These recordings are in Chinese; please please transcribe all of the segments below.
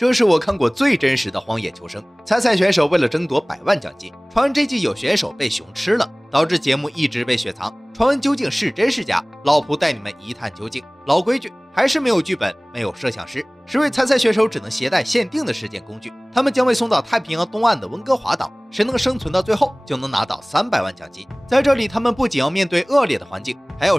这是我看过最真实的荒野求生。参赛选手为了争夺百万奖金，传闻这季有选手被熊吃了，导致节目一直被雪藏。传闻究竟是真是假？老蒲带你们一探究竟。老规矩，还是没有剧本，没有摄像师，十位参赛选手只能携带限定的事件工具。他们将被送到太平洋东岸的温哥华岛，谁能生存到最后，就能拿到三百万奖金。在这里，他们不仅要面对恶劣的环境，还要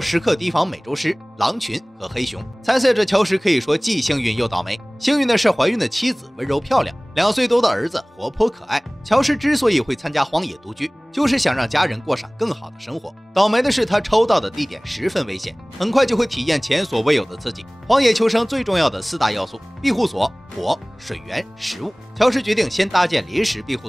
时刻提防美洲狮、狼群和黑熊。参赛者乔石可以说既幸运又倒霉。幸运的是，怀孕的妻子温柔漂亮，两岁多的儿子活泼可爱。乔石之所以会参加荒野独居，就是想让家人过上更好的生活。倒霉的是，他抽到的地点十分危险，很快就会体验前所未有的刺激。荒野求生最重要的四大要素：庇护所、火、水源、食物。乔什决定先搭建临时庇护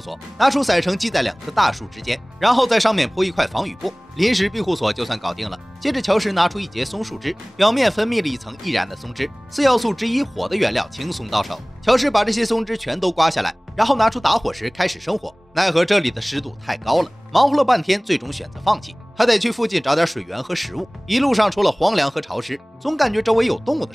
所，拿出伞绳系在两棵大树之间，然后在上面铺一块防雨布，临时庇护所就算搞定了。接着，乔什拿出一截松树枝，表面分泌了一层易燃的松脂，四要素之一火的原料轻松到手。乔什把这些松枝全都刮下来，然后拿出打火石开始生火。奈何这里的湿度太高了，忙活了半天，最终选择放弃。他得去附近找点水源和食物。一路上除了荒凉和潮湿，总感觉周围有动物的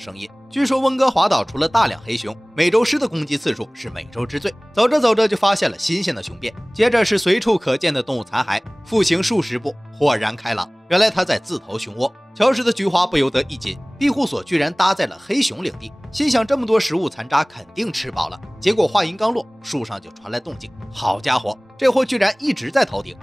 声音。据说温哥华岛除了大量黑熊，美洲狮的攻击次数是美洲之最。走着走着就发现了新鲜的熊便，接着是随处可见的动物残骸。复行数十步，豁然开朗，原来他在自投熊窝。乔石的菊花不由得一紧，庇护所居然搭在了黑熊领地，心想这么多食物残渣肯定吃饱了。结果话音刚落，树上就传来动静。好家伙，这货居然一直在头顶！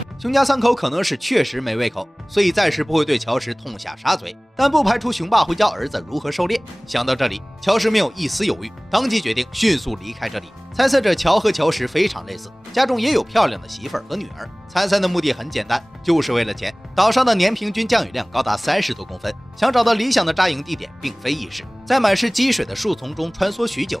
熊家三口可能是确实没胃口，所以暂时不会对乔石痛下杀嘴，但不排除熊爸会教儿子如何狩猎。想到这里，乔石没有一丝犹豫，当即决定迅速离开这里。参赛者乔和乔石非常类似，家中也有漂亮的媳妇儿和女儿。参赛的目的很简单，就是为了钱。岛上的年平均降雨量高达三十多公分，想找到理想的扎营地点并非易事。在满是积水的树丛中穿梭许久，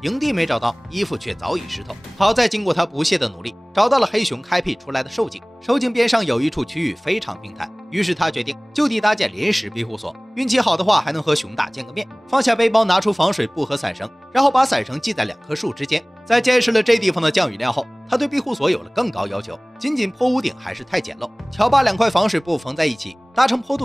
营地没找到，衣服却早已湿透。好在经过他不懈的努力，找到了黑熊开辟出来的兽井。兽井边上有一处区域非常平坦，于是他决定就地搭建临时庇护所。运气好的话，还能和熊大见个面。放下背包，拿出防水布和伞绳，然后把伞绳系在两棵树之间。在见识了这地方的降雨量后，他对庇护所有了更高要求。仅仅坡屋顶还是太简陋，乔把两块防水布缝在一起，搭成坡度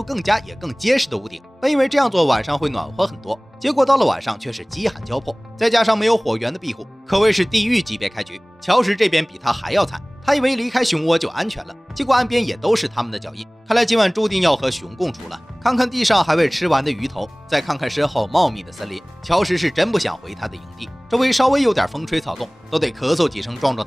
更加也更结实的屋顶。本以为这样做晚上会暖和很多，结果到了晚上却是饥寒交迫，再加上没有火源的庇护，可谓是地狱级别开局。乔石这边比他还要惨。他以为离开熊窝就安全了，结果岸边也都是他们的脚印。看来今晚注定要和熊共处了。看看地上还未吃完的鱼头，再看看身后茂密的森林，乔石是真不想回他的营地。周围稍微有点风吹草动，都得咳嗽几声壮壮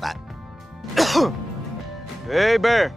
胆。Hey bear。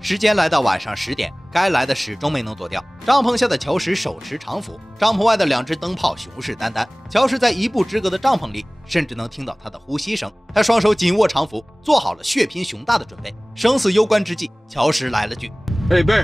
时间来到晚上十点，该来的始终没能躲掉。帐篷下的乔石手持长斧，帐篷外的两只灯泡雄视眈眈。乔石在一步之隔的帐篷里。甚至能听到他的呼吸声。他双手紧握长斧，做好了血拼熊大的准备。生死攸关之际，乔石来了句：“贝贝。”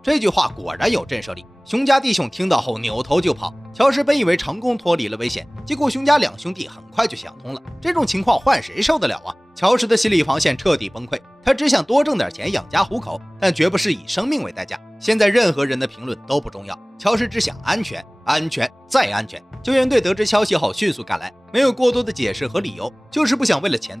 这句话果然有震慑力。熊家弟兄听到后扭头就跑。乔什本以为成功脱离了危险，结果熊家两兄弟很快就想通了。这种情况换谁受得了啊？乔什的心理防线彻底崩溃。他只想多挣点钱养家糊口，但绝不是以生命为代价。现在任何人的评论都不重要，乔什只想安全，安全再安全。救援队得知消息后迅速赶来，没有过多的解释和理由，就是不想为了钱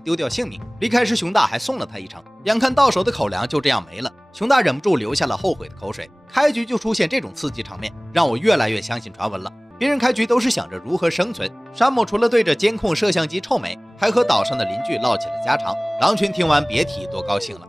丢掉性命。离开时，熊大还送了他一程。眼看到手的口粮就这样没了，熊大忍不住流下了后悔的口水。开局就出现这种刺激场面，让我越来越相信传闻了。别人开局都是想着如何生存，山姆除了对着监控摄像机臭美，还和岛上的邻居唠起了家常。狼群听完别提多高兴了。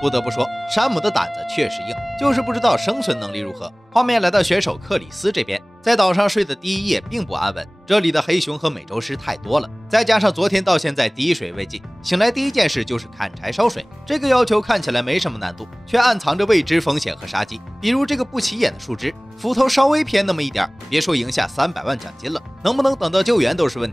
不得不说，山姆的胆子确实硬，就是不知道生存能力如何。画面来到选手克里斯这边，在岛上睡的第一夜并不安稳，这里的黑熊和美洲狮太多了，再加上昨天到现在滴水未进，醒来第一件事就是砍柴烧水。这个要求看起来没什么难度，却暗藏着未知风险和杀机。比如这个不起眼的树枝，斧头稍微偏那么一点，别说赢下三百万奖金了，能不能等到救援都是问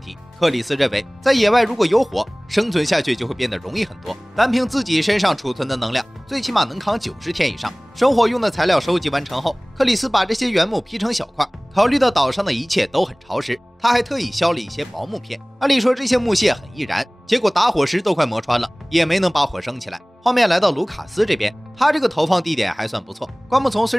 题。克里斯认为，在野外如果有火，生存下去就会变得容易很多。单凭自己身上储存的能量，最起码能扛九十天以上。生火用的材料收集完成后，克里斯把这些原木劈成小块。考虑到岛上的一切都很潮湿，他还特意削了一些薄木片。按理说这些木屑很易燃，结果打火石都快磨穿了，也没能把火升起来。画面来到卢卡斯这边，他这个投放地点还算不错。灌木丛虽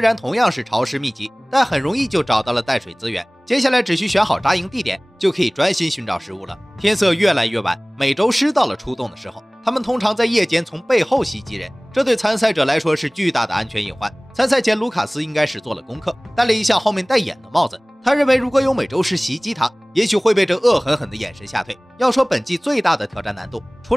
然同样是潮湿密集，但很容易就找到了淡水资源。接下来只需选好扎营地点，就可以专心寻找食物了。天色越来越晚，美洲狮到了出动的时候。他们通常在夜间从背后袭击人，这对参赛者来说是巨大的安全隐患。参赛前，卢卡斯应该是做了功课，戴了一下后面带眼的帽子。他认为，如果有美洲狮袭击他，也许会被这恶狠狠的眼神吓退。要说本季最大的挑战难度，除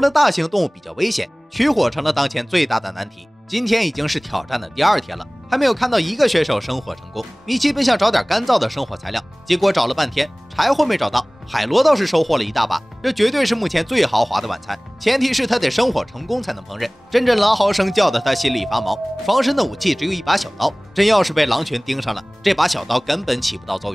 了大型动物比较危险，取火成了当前最大的难题。今天已经是挑战的第二天了。还没有看到一个选手生火成功。米奇本想找点干燥的生火材料，结果找了半天柴火没找到。海螺倒是收获了一大把，这绝对是目前最豪华的晚餐。前提是他得生火成功才能烹饪。阵阵狼嚎声叫得他心里发毛。防身的武器只有一把小刀，真要是被狼群盯上了，这把小刀根本起不到作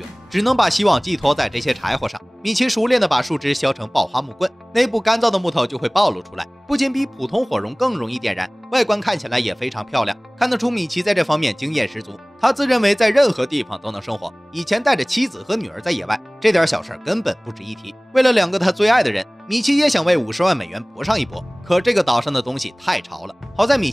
用，只能把希望寄托在这些柴火上。米奇熟练地把树枝削成爆花木棍，内部干燥的木头就会暴露出来，不仅比普通火绒更容易点燃，外观看起来也非常漂亮。看得出米奇在这方面面经验十足。他自认为在任何地方都能生活，以前带着妻子和女儿在野外，这点小事根本不值一提。为了两个他最爱的人，米奇也想为五十万美元搏上一搏。可这个岛上的东西太潮了，好在米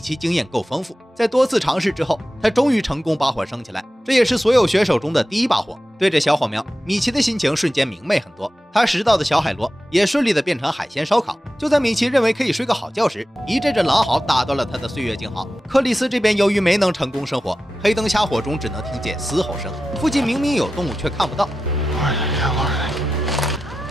奇经验够丰富，在多次尝试之后，他终于成功把火升起来。这也是所有选手中的第一把火。对着小火苗，米奇的心情瞬间明媚很多。他拾到的小海螺也顺利的变成海鲜烧烤。就在米奇认为可以睡个好觉时，一阵阵狼嚎打断了他的岁月静好。克里斯这边由于没能成功生火，黑灯瞎火中只能听见嘶吼声。附近明明有动物，却看不到。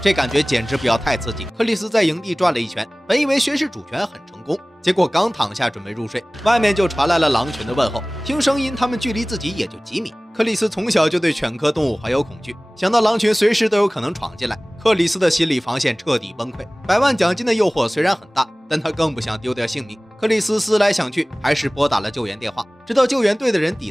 这感觉简直不要太刺激。克里斯在营地转了一圈，本以为宣誓主权很成功，结果刚躺下准备入睡，外面就传来了狼群的问候。听声音，他们距离自己也就几米。克里斯从小就对犬科动物怀有恐惧，想到狼群随时都有可能闯进来，克里斯的心理防线彻底崩溃。百万奖金的诱惑虽然很大，但他更不想丢掉性命。克里斯思来想去，还是拨打了救援电话。直到救援队的人抵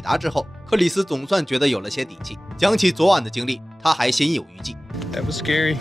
达之后，克里斯总算觉得有了些底气。讲起昨晚的经历，他还心有余悸。That was scary.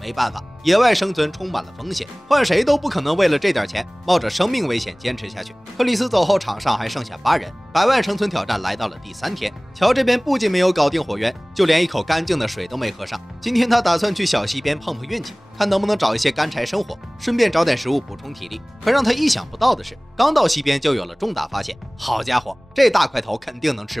没办法，野外生存充满了风险，换谁都不可能为了这点钱冒着生命危险坚持下去。克里斯走后，场上还剩下八人，百万生存挑战来到了第三天。乔这边不仅没有搞定火源，就连一口干净的水都没喝上。今天他打算去小溪边碰碰运气，看能不能找一些干柴生火，顺便找点食物补充体力。可让他意想不到的是，刚到溪边就有了重大发现。好家伙，这大块头肯定能吃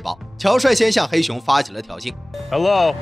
饱。乔率先向黑熊发起了挑衅：“Hello,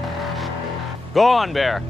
go on, bear。”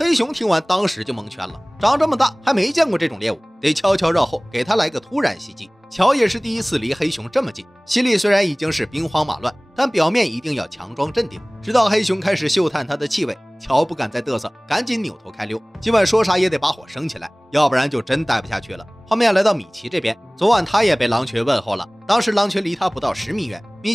黑熊听完，当时就蒙圈了。长这么大还没见过这种猎物，得悄悄绕后，给他来个突然袭击。乔也是第一次离黑熊这么近，心里虽然已经是兵荒马乱，但表面一定要强装镇定。直到黑熊开始嗅探他的气味，乔不敢再嘚瑟，赶紧扭头开溜。今晚说啥也得把火升起来，要不然就真待不下去了。画面来到米奇这边，昨晚他也被狼群问候了，当时狼群离他不到十米远，米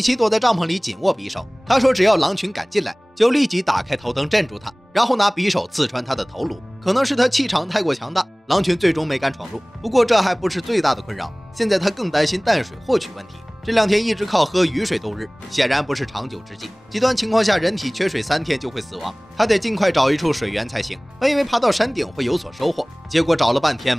奇躲在帐篷里紧握匕首。他说只要狼群敢进来，就立即打开头灯镇住他。然后拿匕首刺穿他的头颅，可能是他气场太过强大，狼群最终没敢闯入。不过这还不是最大的困扰，现在他更担心淡水获取问题。这两天一直靠喝雨水度日，显然不是长久之计。极端情况下，人体缺水三天就会死亡。他得尽快找一处水源才行。本以为爬到山顶会有所收获，结果找了半天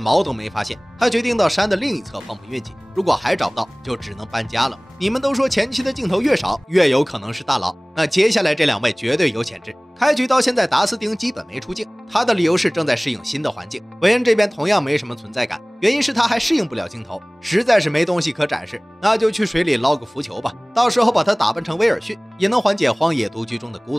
毛都没发现。他决定到山的另一侧碰碰运气。如果还找不到，就只能搬家了。你们都说前期的镜头越少，越有可能是大佬，那接下来这两位绝对有潜质。开局到现在，达斯汀基本没出镜，他的理由是正在适应新的环境。韦恩这边同样没什么存在感，原因是他还适应不了镜头，实在是没东西可展示，那就去水里捞个浮球吧，到时候把他打扮成威尔逊，也能缓解荒野独居中的孤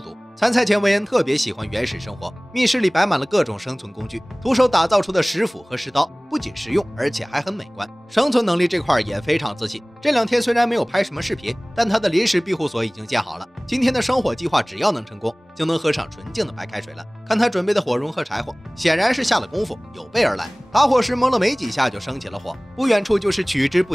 独。参赛前，韦恩特别喜欢原始生活，密室里摆满了各种生存工具，徒手打造出的石斧和石刀不仅实用，而且还很美观。生存能力这块也非常自信。这两天虽然没有拍什么视频，但他的临时庇护所已经建好了。今天的生火计划只要能成功，就能喝上纯净的白开水了。看他准备的火绒和柴火，显然是下了功夫，有备而来。打火时蒙了没几下就升起了火，不远处就是取之不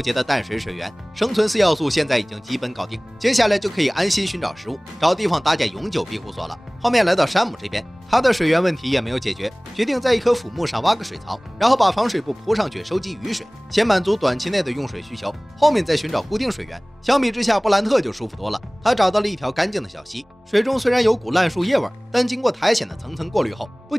竭的淡水水源。生存四要素现在已经基本搞定，接下来就可以安心寻找食物，找地方搭建永久庇护所了。后面来到山姆这边。他的水源问题也没有解决，决定在一棵腐木上挖个水槽，然后把防水布铺上去收集雨水，先满足短期内的用水需求，后面再寻找固定水源。相比之下，布兰特就舒服多了。他找到了一条干净的小溪，水中虽然有股烂树叶味，但经过苔藓的层层过滤后，不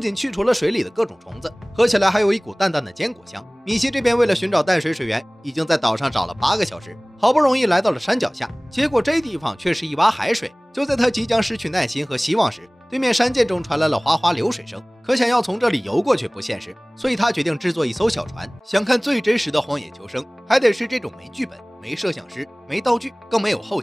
仅去除了水里的各种虫子，喝起来还有一股淡淡的坚果香。米奇这边为了寻找淡水水源，已经在岛上找了八个小时，好不容易来到了山脚下，结果这地方却是一洼海海水。就在他即将失去耐心和希望时，对面山涧中传来了哗哗流水声，可想要从这里游过去不现实，所以他决定制作一艘小船。想看最真实的荒野求生，还得是这种没剧本、没摄像师、没道具、更没有后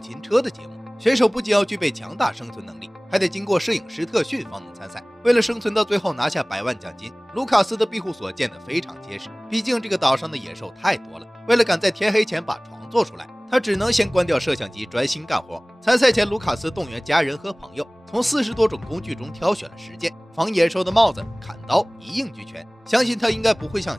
勤车的节目。选手不仅要具备强大生存能力，还得经过摄影师特训方能参赛。为了生存到最后拿下百万奖金，卢卡斯的庇护所建得非常结实。毕竟这个岛上的野兽太多了，为了赶在天黑前把床做出来，他只能先关掉摄像机，专心干活。参赛前，卢卡斯动员家人和朋友，从四十多种工具中挑选了十件防野兽的帽子、砍刀，一应俱全。相信他应该不会像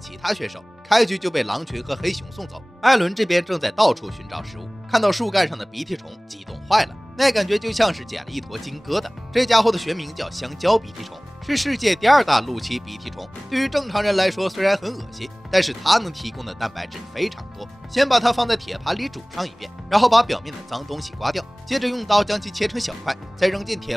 其他选手。开局就被狼群和黑熊送走。艾伦这边正在到处寻找食物，看到树干上的鼻涕虫，激动坏了，那感觉就像是捡了一坨金疙瘩。这家伙的学名叫香蕉鼻涕虫，是世界第二大陆栖鼻涕虫。对于正常人来说，虽然很恶心，但是它能提供的蛋白质非常多。先把它放在铁盘里煮上一遍，然后把表面的脏东西刮掉，接着用刀将其切成小块，再扔进铁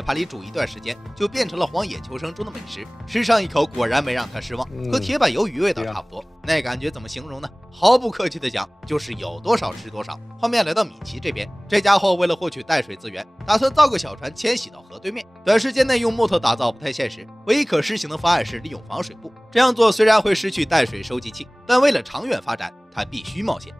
盘里煮一段时间，就变成了荒野求生中的美食。吃上一口，果然没让他失望，和铁板鱿鱼味道差不多。那感觉怎么形容呢？毫不客气的讲，就是有多少吃多少。画面来到米奇这边，这家伙为了获取淡水资源，打算造个小船迁徙到河对面。短时间内用木头打造不太现实，唯一可实行的方案是利用防水布。这样做虽然会失去淡水收集器，但为了长远发展，他必须冒险。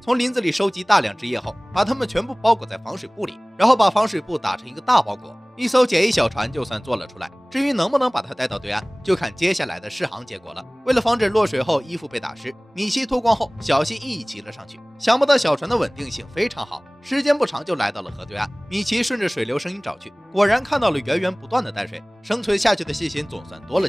从林子里收集大量枝叶后，把它们全部包裹在防水布里，然后把防水布打成一个大包裹，一艘简易小船就算做了出来。至于能不能把它带到对岸，就看接下来的试航结果了。为了防止落水后衣服被打湿，米奇脱光后小心翼翼骑了上去。想不到小船的稳定性非常好，时间不长就来到了河对岸。米奇顺着水流声音找去，果然看到了源源不断的淡水，生存下去的信心总算多了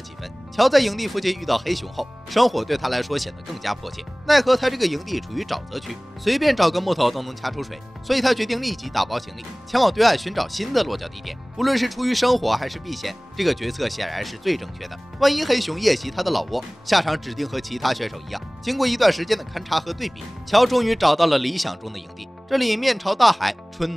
几分。乔在营地附近遇到黑熊后，生火对他来说显得更加迫切。奈何他这个营地处于沼泽区。随便找个木头都能掐出水，所以他决定立即打包行李前往对岸寻找新的落脚地点。无论是出于生活还是避险，这个决策显然是最正确的。万一黑熊夜袭他的老窝，下场指定和其他选手一样。经过一段时间的勘察和对比，乔终于找到了理想中的营地。这里面朝大海，春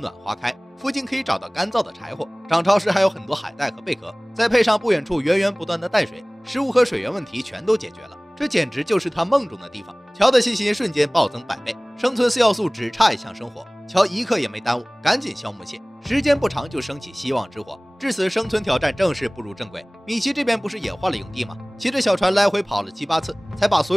暖花开，附近可以找到干燥的柴火，涨潮时还有很多海带和贝壳，再配上不远处源源不断的淡水，食物和水源问题全都解决了。这简直就是他梦中的地方。乔的信心瞬间暴增百倍，生存四要素只差一项生活。乔一刻也没耽误，赶紧消木屑。时间不长就升起希望之火，至此生存挑战正式步入正轨。米奇这边不是也换了营地吗？骑着小船来回跑了七八次，才把所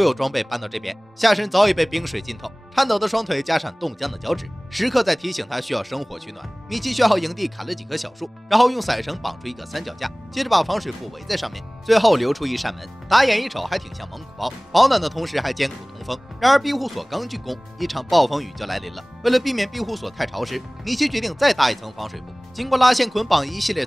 有装备搬到这边。下身早已被冰水浸透，颤抖的双腿加上冻僵的脚趾，时刻在提醒他需要生火取暖。米奇选好营地，砍了几棵小树，然后用伞绳绑出一个三脚架，接着把防水布围在上面，最后留出一扇门。打眼一瞅，还挺像蒙古包，保暖的同时还兼顾通风。然而庇护所刚竣工，一场暴风雨就来临了。为了避免庇护所太潮湿，米奇决定再搭一层防水布。经过拉线、捆绑一系列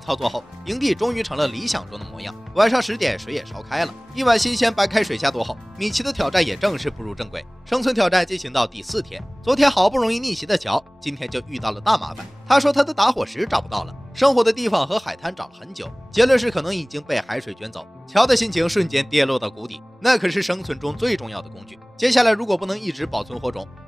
操作后，营地终于成了理想中的模样。晚上十点，水也烧开了，一碗新鲜白开水下肚后，米奇的挑战也正式步入正轨。生存挑战进行到第四天，昨天好不容易逆袭的乔，今天就遇到了大麻烦。他说他的打火石找不到了，生火的地方和海滩找了很久，结论是可能已经被海水卷走。乔的心情瞬间跌落到谷底，那可是生存中最重要的工具。接下来如果不能一直保存火种，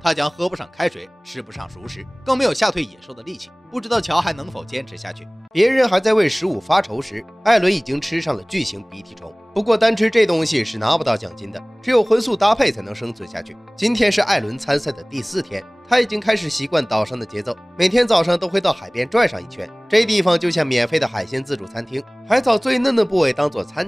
他将喝不上开水，吃不上熟食，更没有吓退野兽的力气。不知道乔还能否坚持下去。别人还在为食物发愁时，艾伦已经吃上了巨型鼻涕虫。不过单吃这东西是拿不到奖金的，只有荤素搭配才能生存下去。今天是艾伦参赛的第四天，他已经开始习惯岛上的节奏，每天早上都会到海边转上一圈。这地方就像免费的海鲜自助餐厅，海藻最嫩的部位当做餐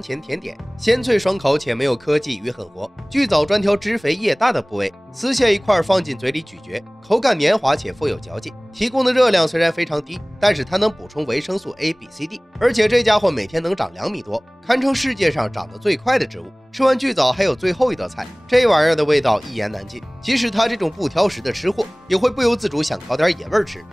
前甜点，鲜脆爽口且没有科技与狠活。巨藻专挑汁肥叶大的部位，撕下一块放进嘴里咀嚼，口感绵滑且富有嚼劲。提供的热量虽然非常低，但是它能补充维生素 A、B、C、D，而且这家伙每天能长两米多，堪称世界上长得最快的植物。吃完巨藻，还有最后一道菜，这玩意儿的味道一言难尽。即使他这种不挑食的吃货，也会不由自主想搞点野味吃。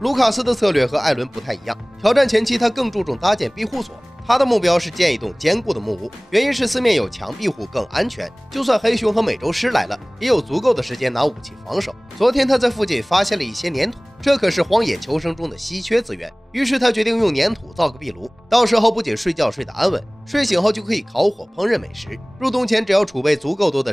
卢卡斯的策略和艾伦不太一样，挑战前期他更注重搭建庇护所。他的目标是建一栋坚固的木屋，原因是四面有墙庇护更安全，就算黑熊和美洲狮来了，也有足够的时间拿武器防守。昨天他在附近发现了一些粘土，这可是荒野求生中的稀缺资源。于是他决定用粘土造个壁炉，到时候不仅睡觉睡得安稳，睡醒后就可以烤火烹饪美食。入冬前只要储备足够多的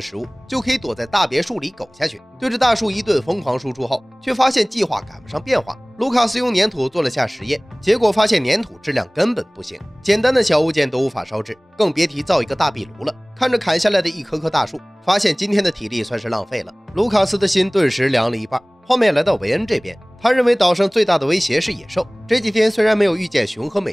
食物，就可以躲在大别墅里苟下去，对着大树一顿疯狂输出后，却发现计划赶不上变化。卢卡斯用粘土做了下实验，结果发现粘土质量根本不行，简单的小物件都无法烧制，更别提造一个大壁炉了。看着砍下来的一棵棵大树，发现今天的体力算是浪费了。卢卡斯的心顿时凉了一半。画面来到维恩这边，他认为岛上最大的威胁是野兽。这几天虽然没有遇见熊和美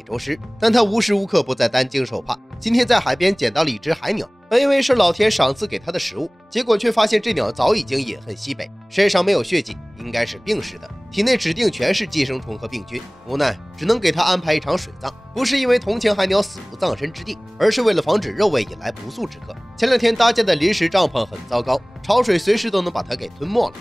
洲狮，但他无时无刻不在担惊受怕。今天在海边捡到了一只海鸟，本以为是老天赏赐给他的食物，结果却发现这鸟早已经饮恨西北，身上没有血迹，应该是病逝的，体内指定全是寄生虫和病菌。无奈只能给他安排一场水葬，不是因为同情海鸟死无葬身之地，而是为了防止肉味引来不速之客。前两天搭建的临时帐篷很糟糕，潮水随时都能把它给吞没了。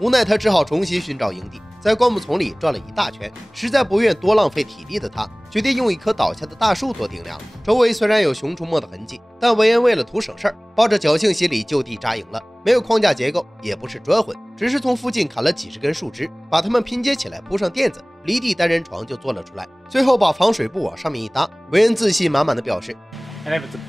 无奈他只好重新寻找营地，在灌木丛里转了一大圈，实在不愿多浪费体力的他，决定用一棵倒下的大树做顶梁。周围虽然有熊出没的痕迹，但维恩为了图省事儿，抱着侥幸心理就地扎营了。没有框架结构，也不是砖混，只是从附近砍了几十根树枝，把它们拼接起来，铺上垫子，离地单人床就做了出来。最后把防水布往上面一搭，维恩自信满满的表示。And if it's a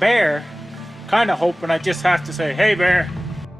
bear, kind of hoping I just have to say, "Hey, bear."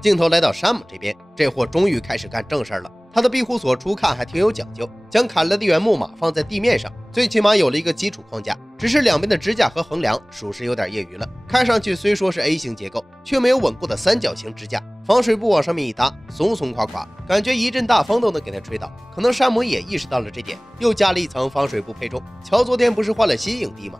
镜头来到山姆这边，这货终于开始干正事儿了。他的庇护所初看还挺有讲究，将砍了的原木马放在地面上，最起码有了一个基础框架。只是两边的支架和横梁，属实有点业余了。看上去虽说是 A 型结构，却没有稳固的三角形支架。防水布往上面一搭，松松垮垮，感觉一阵大风都能给它吹倒。可能山姆也意识到了这点，又加了一层防水布配重。乔昨天不是换了新营地吗？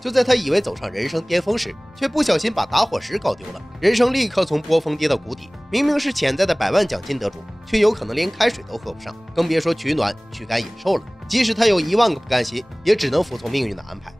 就在他以为走上人生巅峰时，却不小心把打火石搞丢了，人生立刻从波峰跌到谷底。明明是潜在的百万奖金得主，却有可能连开水都喝不上，更别说取暖、驱赶野兽了。即使他有一万个不甘心，也只能服从命运的安排。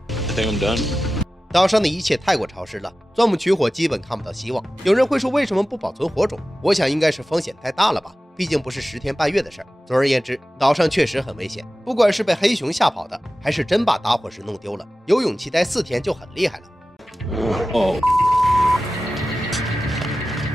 岛上的一切太过潮湿了，钻木取火基本看不到希望。有人会说，为什么不保存火种？我想应该是风险太大了吧，毕竟不是十天半月的事儿。总而言之，岛上确实很危险，不管是被黑熊吓跑的，还是真把打火石弄丢了，有勇气待四天就很厉害了。Oh.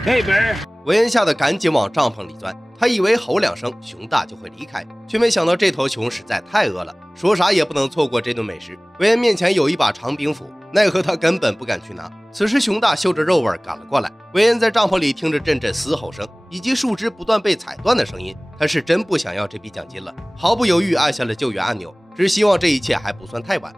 Hey, bear. 韦恩吓得赶紧往帐篷里钻，他以为吼两声熊大就会离开，却没想到这头熊实在太饿了，说啥也不能错过这顿美食。韦恩面前有一把长柄斧，奈何他根本不敢去拿。此时熊大嗅着肉味儿赶了过来，韦恩在帐篷里听着阵阵嘶吼声以及树枝不断被踩断的声音，他是真不想要这笔奖金了，毫不犹豫按下了救援按钮，只希望这一切还不算太晚。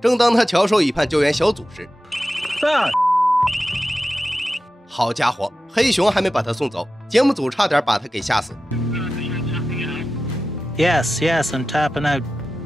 正当他翘首以盼救援小组时，Ah, 好家伙，黑熊还没把他送走，节目组差点把他给吓死。Yes, yes, I'm tapping out.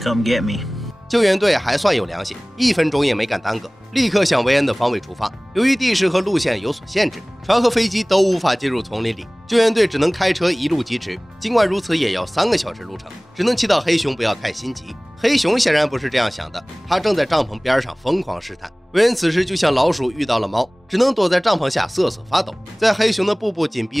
Come get me. 救援队还算有良心，一分钟也没敢耽搁，立刻向维恩的方位出发。由于地势和路线有所限制，船和飞机都无法进入丛林里，救援队只能开车一路疾驰。尽管如此，也要三个小时路程，只能祈祷黑熊不要太心急。黑熊显然不是这样想的，他正在帐篷边上疯狂试探。韦恩此时就像老鼠遇到了猫，只能躲在帐篷下瑟瑟发抖。在黑熊的步步紧逼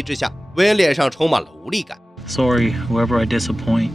之下，韦恩脸上充满了无力感。Sorry, whoever I disappoint.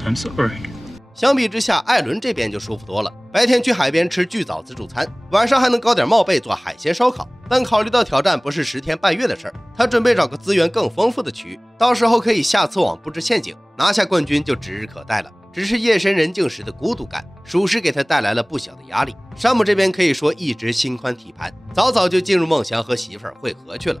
I'm sorry. 相比之下，艾伦这边就舒服多了。白天去海边吃巨藻自助餐，晚上还能搞点帽贝做海鲜烧烤。但考虑到挑战不是十天半月的事儿，他准备找个资源更丰富的区域，到时候可以下次网布置陷阱，拿下冠军就指日可待了。只是夜深人静时的孤独感，属实给他带来了不小的压力。山姆这边可以说一直心宽体盘，早早就进入梦乡和媳妇儿会合去了。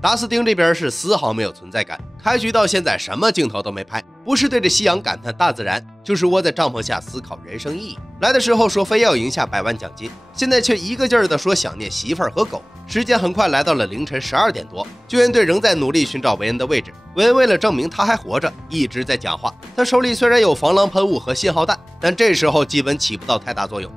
达斯汀这边是丝毫没有存在感，开局到现在什么镜头都没拍，不是对着夕阳感叹大自然，就是窝在帐篷下思考人生意义。来的时候说非要赢下百万奖金，现在却一个劲儿的说想念媳妇儿和狗。时间很快来到了凌晨十二点多，救援队仍在努力寻找韦恩的位置。韦恩为了证明他还活着，一直在讲话。他手里虽然有防狼喷雾和信号弹，但这时候基本起不到太大作用，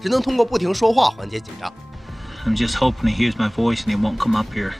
只能通过不停说话缓解紧张。I'm just hoping he hears my voice and he won't come up here.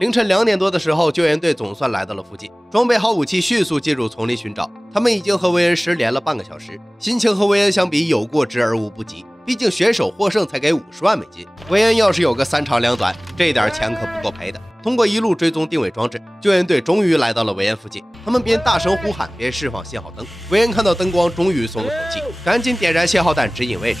凌晨两点多的时候，救援队总算来到了附近，装备好武器，迅速进入丛林寻找。他们已经和维恩失联了半个小时，心情和维恩相比有过之而无不及。毕竟选手获胜才给五十万美金，韦恩要是有个三长两短，这点钱可不够赔的。通过一路追踪定位装置，救援队终于来到了韦恩附近。他们边大声呼喊边释放信号灯。韦恩看到灯光，终于松了口气，赶紧点燃信号弹指引位置。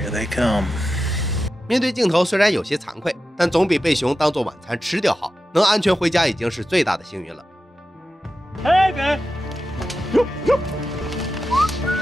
Here they come. 面对镜头，虽然有些惭愧，但总比被熊当做晚餐吃掉好。能安全回家已经是最大的幸运了。hey, bear.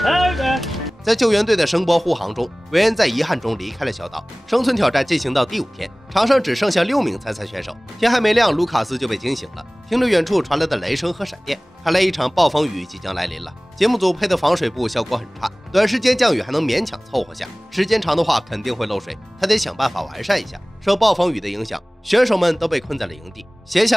Hey, bear. 在救援队的声波护航中，韦恩在遗憾中离开了小岛。生存挑战进行到第五天，场上只剩下六名参赛选手。天还没亮，卢卡斯就被惊醒了，听着远处传来的雷声和闪电，看来一场暴风雨即将来临了。节目组配的防水布效果很差，短时间降雨还能勉强凑合下，时间长的话肯定会漏水，他得想办法完善一下。受暴风雨的影响，选手们都被困在了营地，闲下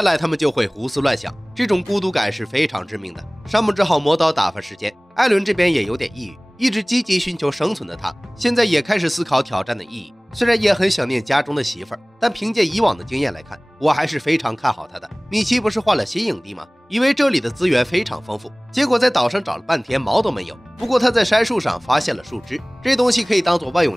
来他们就会胡思乱想，这种孤独感是非常致命的。山姆只好磨刀打发时间，艾伦这边也有点抑郁。一直积极寻求生存的他，现在也开始思考挑战的意义。虽然也很想念家中的媳妇儿，但凭借以往的经验来看，我还是非常看好他的。米奇不是换了新营地吗？以为这里的资源非常丰富，结果在岛上找了半天毛都没有。不过他在杉树上发现了树枝，这东西可以当做万用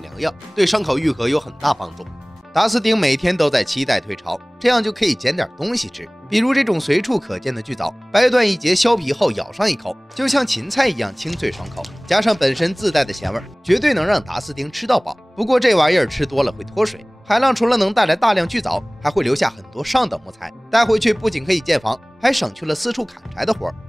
良药，对伤口愈合有很大帮助。达斯丁每天都在期待退潮，这样就可以捡点东西吃，比如这种随处可见的巨藻，掰断一节削皮后咬上一口，就像芹菜一样清脆爽口，加上本身自带的咸味，绝对能让达斯丁吃到饱。不过这玩意儿吃多了会脱水，海浪除了能带来大量巨藻，还会留下很多上等木材，带回去不仅可以建房，还省去了四处砍柴的活儿。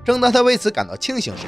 正当他为此感到庆幸时，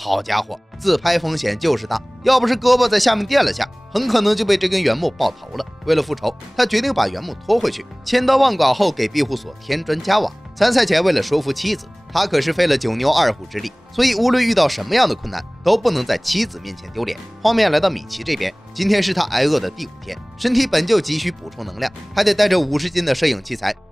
好家伙，自拍风险就是大，要不是胳膊在下面垫了下，很可能就被这根原木爆头了。为了复仇，他决定把原木拖回去，千刀万剐后给庇护所添砖加瓦。参赛前为了说服妻子，他可是费了九牛二虎之力，所以无论遇到什么样的困难，都不能在妻子面前丢脸。画面来到米奇这边，今天是他挨饿的第五天，身体本就急需补充能量，还得带着五十斤的摄影器材。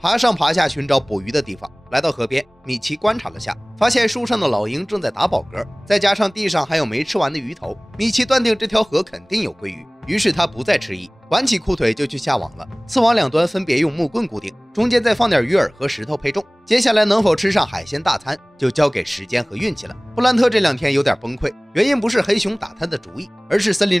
爬上爬下寻找捕鱼的地方，来到河边，米奇观察了下，发现树上的老鹰正在打饱嗝，再加上地上还有没吃完的鱼头，米奇断定这条河肯定有鲑鱼。于是他不再迟疑，挽起裤腿就去下网了。刺网两端分别用木棍固定，中间再放点鱼饵和石头配重。接下来能否吃上海鲜大餐，就交给时间和运气了。布兰特这两天有点崩溃，原因不是黑熊打他的主意，而是森林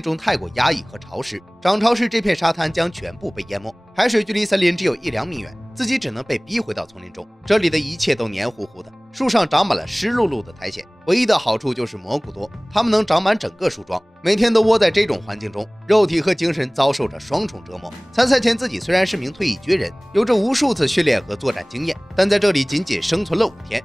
中太过压抑和潮湿。涨潮时，这片沙滩将全部被淹没，海水距离森林只有一两米远。自己只能被逼回到丛林中，这里的一切都黏糊糊的，树上长满了湿漉漉的苔藓，唯一的好处就是蘑菇多，它们能长满整个树桩。每天都窝在这种环境中，肉体和精神遭受着双重折磨。参赛前自己虽然是名退役军人，有着无数次训练和作战经验，但在这里仅仅生存了五天，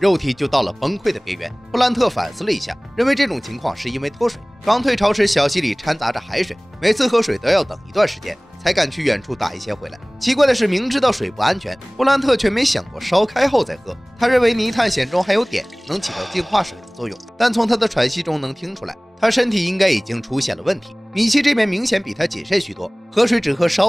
肉体就到了崩溃的边缘。布兰特反思了一下，认为这种情况是因为脱水。刚退潮时，小溪里掺杂着海水，每次喝水都要等一段时间。才敢去远处打一些回来。奇怪的是，明知道水不安全，布兰特却没想过烧开后再喝。他认为泥炭藓中还有碘，能起到净化水的作用。但从他的喘息中能听出来，他身体应该已经出现了问题。米奇这边明显比他谨慎许多，喝水只喝烧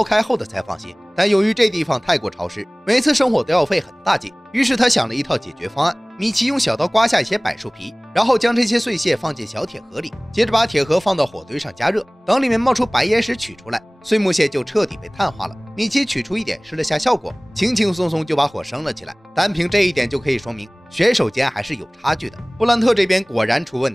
开后的才放心。但由于这地方太过潮湿，每次生火都要费很大劲。于是他想了一套解决方案。米奇用小刀刮下一些柏树皮，然后将这些碎屑放进小铁盒里，接着把铁盒放到火堆上加热，等里面冒出白烟时取出来。碎木屑就彻底被碳化了。米奇取出一点，试了下效果，轻轻松松就把火升了起来。单凭这一点就可以说明选手间还是有差距的。布兰特这边果然出问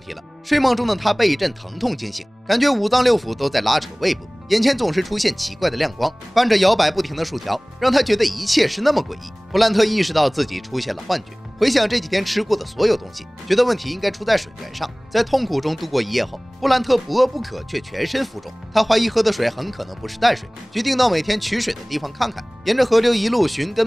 题了。睡梦中的他被一阵疼痛惊醒，感觉五脏六腑都在拉扯胃部，眼前总是出现奇怪的亮光，伴着摇摆不停的竖条，让他觉得一切是那么诡异。布兰特意识到自己出现了幻觉。回想这几天吃过的所有东西，觉得问题应该出在水源上。在痛苦中度过一夜后，布兰特不饿不渴，却全身浮肿。他怀疑喝的水很可能不是淡水，决定到每天取水的地方看看。沿着河流一路寻根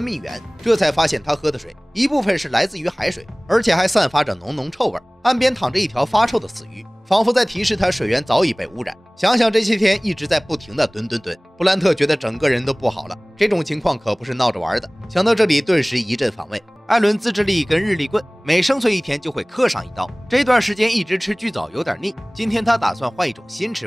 觅源，这才发现他喝的水一部分是来自于海水，而且还散发着浓浓臭味。岸边躺着一条发臭的死鱼，仿佛在提示他水源早已被污染。想想这些天一直在不停的蹲蹲蹲，布兰特觉得整个人都不好了。这种情况可不是闹着玩的。想到这里，顿时一阵反胃。艾伦自制力跟日历棍，每生存一天就会刻上一刀。这段时间一直吃巨藻有点腻，今天他打算换一种新吃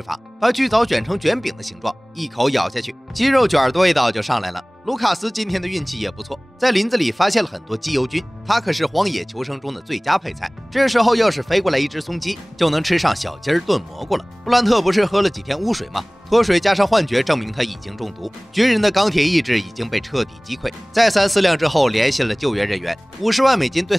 法，把巨藻卷成卷饼的形状，一口咬下去，鸡肉卷的味道就上来了。卢卡斯今天的运气也不错，在林子里发现了很多鸡油菌，它可是荒野求生中的最佳配菜。这时候要是飞过来一只松鸡，就能吃上小鸡儿炖蘑菇了。布兰特不是喝了几天污水吗？脱水加上幻觉，证明他已经中毒。军人的钢铁意志已经被彻底击溃。再三思量之后，联系了救援人员。五十万美金对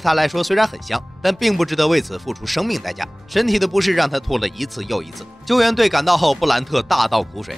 他来说虽然很香，但并不值得为此付出生命代价。身体的不适让他吐了一次又一次。救援队赶到后，布兰特大倒苦水。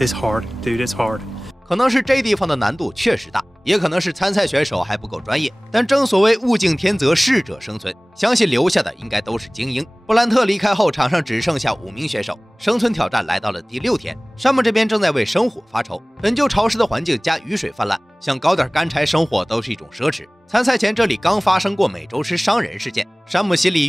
It's hard, dude. It's hard. 可能是这地方的难度确实大，也可能是参赛选手还不够专业。但正所谓物竞天择，适者生存，相信留下的应该都是精英。布兰特离开后，场上只剩下五名选手，生存挑战来到了第六天。山姆这边正在为生火发愁，本就潮湿的环境加雨水泛滥，想搞点干柴生火都是一种奢侈。参赛前这里刚发生过美洲狮伤人事件，山姆心里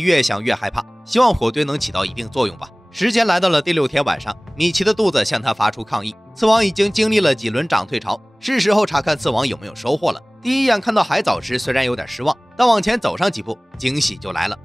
越想越害怕，希望火堆能起到一定作用吧。时间来到了第六天晚上，米奇的肚子向他发出抗议。刺王已经经历了几轮涨退潮，是时候查看刺王有没有收获了。第一眼看到海藻时，虽然有点失望，但往前走上几步，惊喜就来了。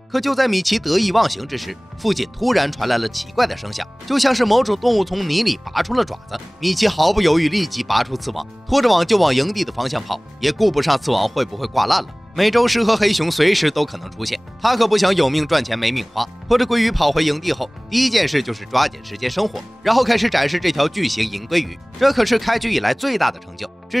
可就在米奇得意忘形之时，附近突然传来了奇怪的声响，就像是某种动物从泥里拔出了爪子。米奇毫不犹豫，立即拔出刺网，拖着网就往营地的方向跑，也顾不上刺网会不会挂烂了。美洲狮和黑熊随时都可能出现，他可不想有命赚钱没命花。拖着鲑鱼跑回营地后，第一件事就是抓紧时间生火，然后开始展示这条巨型银鲑鱼。这可是开局以来最大的成就，至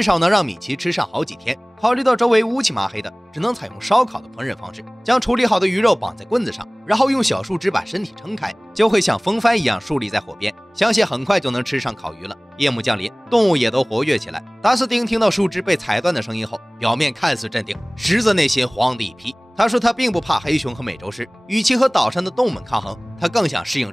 少能让米奇吃上好几天。考虑到周围乌漆麻黑的，只能采用烧烤的烹饪方式，将处理好的鱼肉绑在棍子上，然后用小树枝把身体撑开，就会像风帆一样竖立在火边。相信很快就能吃上烤鱼了。夜幕降临，动物也都活跃起来。达斯丁听到树枝被踩断的声音后，表面看似镇定，实则内心慌的一批。他说他并不怕黑熊和美洲狮，与其和岛上的动物们抗衡，他更想适应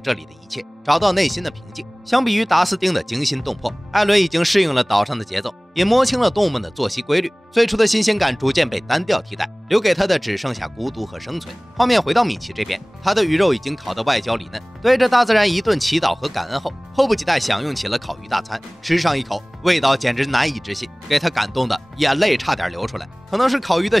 这里的一切，找到内心的平静。相比于达斯汀的惊心动魄，艾伦已经适应了岛上的节奏，也摸清了动物们的作息规律。最初的新鲜感逐渐被单调替代，留给他的只剩下孤独和生存。画面回到米奇这边，他的鱼肉已经烤得外焦里嫩，对着大自然一顿祈祷和感恩后，迫不及待享用起了烤鱼大餐。吃上一口，味道简直难以置信，给他感动的眼泪差点流出来。可能是烤鱼的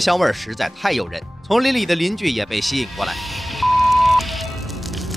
香味实在太诱人，丛林里的邻居也被吸引过来。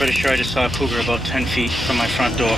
Pretty sure I just saw a cougar about 10 feet from my front door.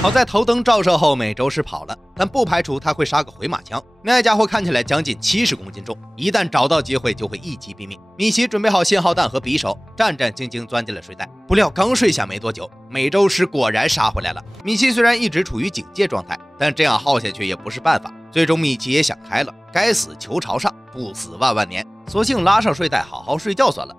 好在头灯照射后，美洲狮跑了，但不排除他会杀个回马枪。那家伙看起来将近七十公斤重，一旦找到机会就会一击毙命。米奇准备好信号弹和匕首，战战兢兢钻进了睡袋。不料刚睡下没多久，美洲狮果然杀回来了。米奇虽然一直处于警戒状态，但这样耗下去也不是办法。最终米奇也想开了，该死求朝上，不死万万年，索性拉上睡袋好好睡觉算了。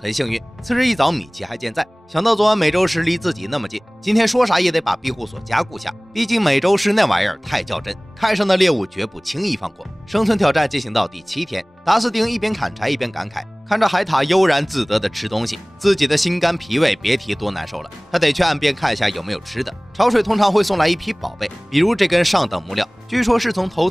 很幸运，次日一早米奇还健在。想到昨晚美洲狮离自己那么近，今天说啥也得把庇护所加固下。毕竟美洲狮那玩意儿太较真，看上的猎物绝不轻易放过。生存挑战进行到第七天，达斯汀一边砍柴一边感慨，看着海獭悠然自得地吃东西，自己的心肝脾胃别提多难受了。他得去岸边看一下有没有吃的。潮水通常会送来一批宝贝，比如这根上等木料，据说是从投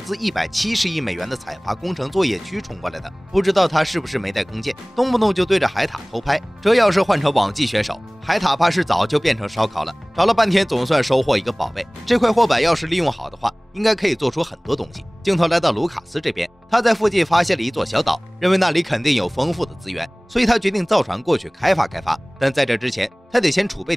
资一百七十亿美元的采伐工程作业区冲过来的。不知道他是不是没带弓箭，动不动就对着海獭偷拍。这要是换成网际选手，海獭怕是早就变成烧烤了。找了半天，总算收获一个宝贝。这块货板要是利用好的话，应该可以做出很多东西。镜头来到卢卡斯这边，他在附近发现了一座小岛，认为那里肯定有丰富的资源，所以他决定造船过去开发开发。但在这之前，他得先储备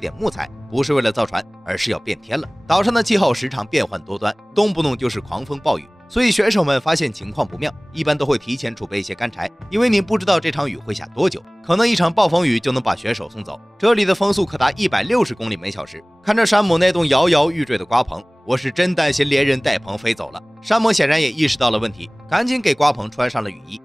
点木材，不是为了造船，而是要变天了。岛上的气候时常变幻多端，动不动就是狂风暴雨。所以选手们发现情况不妙，一般都会提前储备一些干柴，因为你不知道这场雨会下多久，可能一场暴风雨就能把选手送走。这里的风速可达一百六十公里每小时。看着山姆那栋摇摇欲坠的瓜棚，我是真担心连人带棚飞走了。山姆显然也意识到了问题，赶紧给瓜棚穿上了雨衣。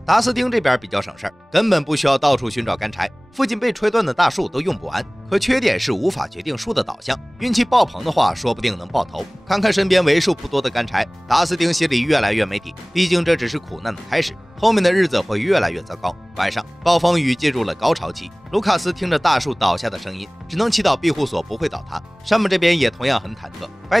达斯丁这边比较省事儿，根本不需要到处寻找干柴，附近被吹断的大树都用不完。可缺点是无法决定树的导向，运气爆棚的话，说不定能爆头。看看身边为数不多的干柴，达斯丁心里越来越没底。毕竟这只是苦难的开始，后面的日子会越来越糟糕。晚上，暴风雨进入了高潮期。卢卡斯听着大树倒下的声音，只能祈祷庇护所不会倒塌。山姆这边也同样很忐忑。白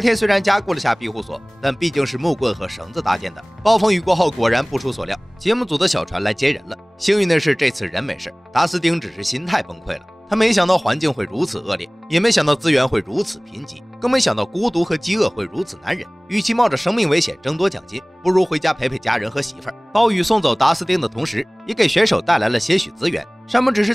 天虽然加固了下庇护所，但毕竟是木棍和绳子搭建的。暴风雨过后，果然不出所料，节目组的小船来接人了。幸运的是，这次人没事，达斯丁只是心态崩溃了。他没想到环境会如此恶劣，也没想到资源会如此贫瘠，更没想到孤独和饥饿会如此难忍。与其冒着生命危险争夺奖金，不如回家陪陪家人和媳妇儿。暴雨送走达斯汀的同时，也给选手带来了些许资源。山姆只是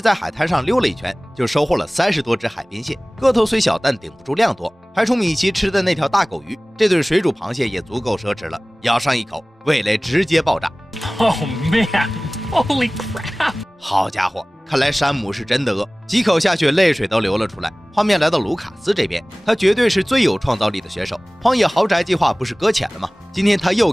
在海滩上溜了一圈，就收获了三十多只海滨蟹，个头虽小，但顶不住量多。排除米奇吃的那条大狗鱼，这顿水煮螃蟹也足够奢侈了。咬上一口，味蕾直接爆炸。Oh man, holy crap! 好家伙，看来山姆是真的饿，几口下去，泪水都流了出来。画面来到卢卡斯这边，他绝对是最有创造力的选手。荒野豪宅计划不是搁浅了吗？今天他又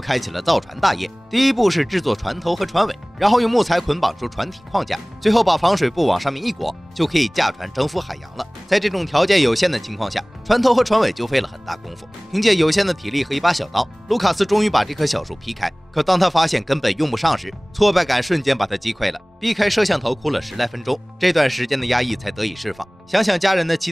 开启了造船大业。第一步是制作船头和船尾，然后用木材捆绑出船体框架，最后把防水布往上面一裹，就可以驾船征服海洋了。在这种条件有限的情况下，船头和船尾就费了很大功夫。凭借有限的体力和一把小刀，卢卡斯终于把这棵小树劈开。可当他发现根本用不上时，挫败感瞬间把他击溃了。避开摄像头哭了十来分钟，这段时间的压抑才得以释放。想想家人的期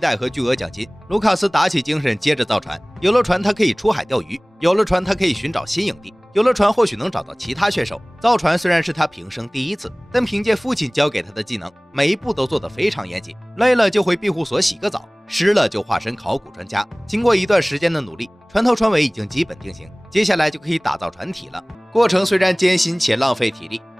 待和巨额奖金，卢卡斯打起精神，接着造船。有了船，他可以出海钓鱼；有了船，他可以寻找新营地；有了船，或许能找到其他选手。造船虽然是他平生第一次，但凭借父亲教给他的技能，每一步都做得非常严谨。累了就回庇护所洗个澡，湿了就化身考古专家。经过一段时间的努力，船头船尾已经基本定型，接下来就可以打造船体了。过程虽然艰辛且浪费体力，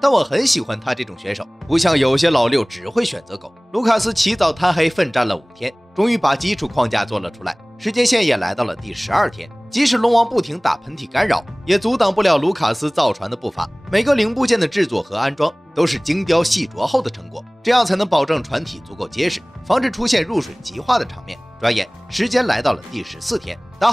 但我很喜欢他这种选手，不像有些老六只会选择狗。卢卡斯起早贪黑奋战了五天，终于把基础框架做了出来。时间线也来到了第十二天，即使龙王不停打喷嚏干扰，也阻挡不了卢卡斯造船的步伐。每个零部件的制作和安装都是精雕细琢后的成果，这样才能保证船体足够结实，防止出现入水极化的场面。转眼时间来到了第十四天，打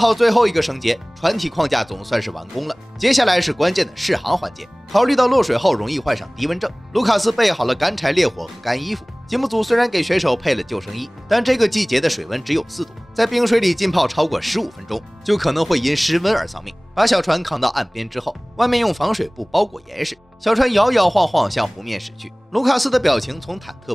好最后一个绳结，船体框架总算是完工了。接下来是关键的试航环节。考虑到落水后容易患上低温症，卢卡斯备好了干柴烈火和干衣服。节目组虽然给选手配了救生衣，但这个季节的水温只有四度，在冰水里浸泡超过十五分钟，就可能会因失温而丧命。把小船扛到岸边之后，外面用防水布包裹严实，小船摇摇晃晃向湖面驶去。卢卡斯的表情从忐忑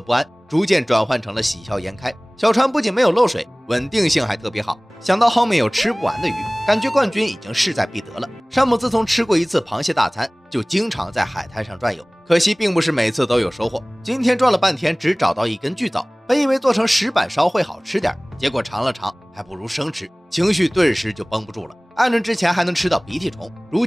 不安逐渐转换成了喜笑颜开。小船不仅没有漏水，稳定性还特别好。想到后面有吃不完的鱼，感觉冠军已经势在必得了。山姆自从吃过一次螃蟹大餐，就经常在海滩上转悠。可惜并不是每次都有收获。今天转了半天，只找到一根巨藻。本以为做成石板烧会好吃点，结果尝了尝，还不如生吃，情绪顿时就绷不住了。艾伦之前还能吃到鼻涕虫，如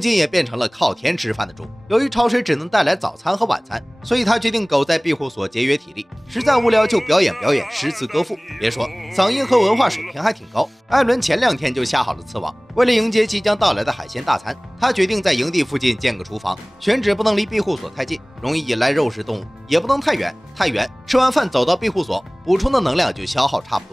今也变成了靠天吃饭的猪。由于潮水只能带来早餐和晚餐，所以他决定苟在庇护所节约体力。实在无聊就表演表演诗词歌赋。别说嗓音和文化水平还挺高。艾伦前两天就下好了刺网，为了迎接即将到来的海鲜大餐，他决定在营地附近建个厨房，选址不能离庇护所太近，容易引来肉食动物，也不能太远。太远，吃完饭走到庇护所，补充的能量就消耗差不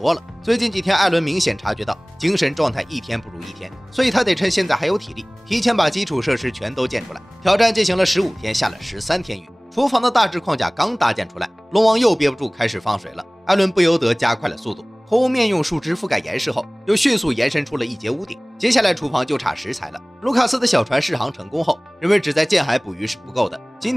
多了。最近几天，艾伦明显察觉到精神状态一天不如一天，所以他得趁现在还有体力，提前把基础设施全都建出来。挑战进行了十五天，下了十三天雨，厨房的大致框架刚搭建出来，龙王又憋不住开始放水了。艾伦不由得加快了速度。后面用树枝覆盖严实后，又迅速延伸出了一节屋顶。接下来厨房就差食材了。卢卡斯的小船试航成功后，认为只在近海捕鱼是不够的，今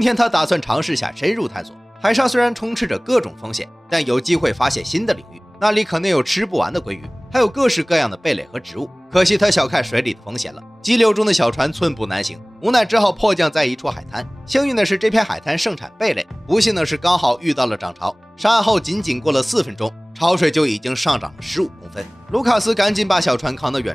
天他打算尝试下深入探索。海上虽然充斥着各种风险，但有机会发现新的领域，那里可能有吃不完的鲑鱼，还有各式各样的贝类和植物。可惜他小看水里的风险了，激流中的小船寸步难行，无奈只好迫降在一处海滩。幸运的是，这片海滩盛产贝类；不幸的是，刚好遇到了涨潮。上岸后仅仅过了四分钟，潮水就已经上涨了十五公分。卢卡斯赶紧把小船扛到远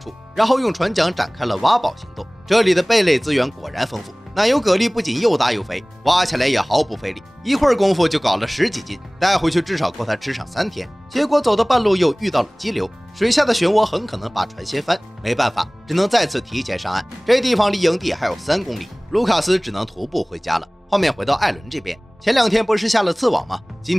处，然后用船桨展开了挖宝行动。这里的贝类资源果然丰富。奶油蛤蜊不仅又大又肥，挖起来也毫不费力，一会儿功夫就搞了十几斤，带回去至少够他吃上三天。结果走到半路又遇到了激流，水下的漩涡很可能把船掀翻，没办法，只能再次提前上岸。这地方离营地还有三公里，卢卡斯只能徒步回家了。画面回到艾伦这边，前两天不是下了刺网吗？今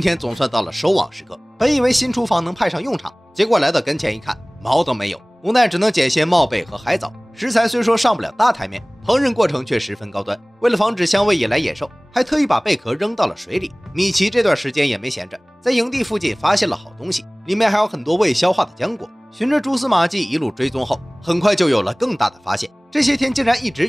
天总算到了收网时刻。本以为新厨房能派上用场，结果来到跟前一看，毛都没有，无奈只能捡些帽贝和海藻。食材虽说上不了大台面，烹饪过程却十分高端。为了防止香味引来野兽，还特意把贝壳扔到了水里。米奇这段时间也没闲着，在营地附近发现了好东西，里面还有很多未消化的浆果。循着蛛丝马迹一路追踪后，很快就有了更大的发现。这些天竟然一直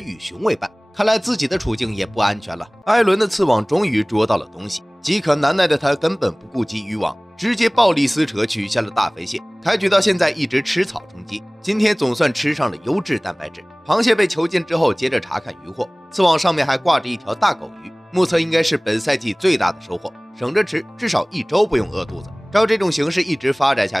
与熊为伴，看来自己的处境也不安全了。艾伦的刺网终于捉到了东西，饥渴难耐的他根本不顾及渔网。直接暴力撕扯取下了大肥蟹，开局到现在一直吃草充饥，今天总算吃上了优质蛋白质。螃蟹被囚禁之后，接着查看渔获，刺网上面还挂着一条大狗鱼，目测应该是本赛季最大的收获，省着吃，至少一周不用饿肚子。照这种形式一直发展下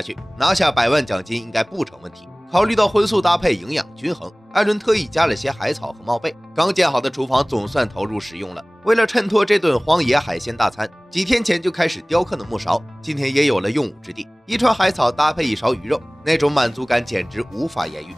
去，拿下百万奖金应该不成问题。考虑到荤素搭配营养均衡，艾伦特意加了些海草和帽贝。刚建好的厨房总算投入使用了。为了衬托这顿荒野海鲜大餐，几天前就开始雕刻的木勺，今天也有了用武之地。一串海草搭配一勺鱼肉，那种满足感简直无法言喻。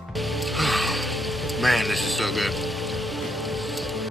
Man, this is so good.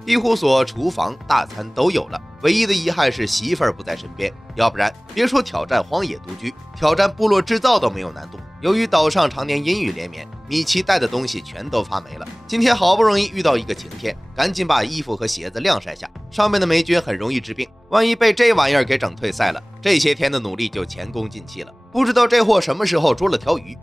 庇护所、厨房、大餐都有了，唯一的遗憾是媳妇儿不在身边，要不然别说挑战荒野独居，挑战部落制造都没有难度。由于岛上常年阴雨连绵，米奇带的东西全都发霉了。今天好不容易遇到一个晴天，赶紧把衣服和鞋子晾晒下。上面的霉菌很容易治病，万一被这玩意儿给整退赛了，这些天的努力就前功尽弃了。不知道这货什么时候捉了条鱼，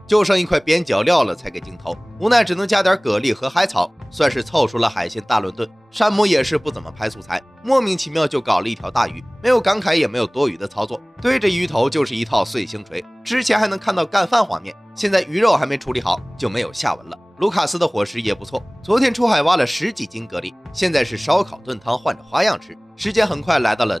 就剩一块边角料了才给镜头，无奈只能加点蛤蜊和海草，算是凑出了海鲜大乱炖。山姆也是不怎么拍素材，莫名其妙就搞了一条大鱼，没有感慨也没有多余的操作，对着鱼头就是一套碎星锤。之前还能看到干饭画面，现在鱼肉还没处理好就没有下文了。卢卡斯的伙食也不错，昨天出海挖了十几斤蛤蜊，现在是烧烤炖汤换着花样吃。时间很快来到了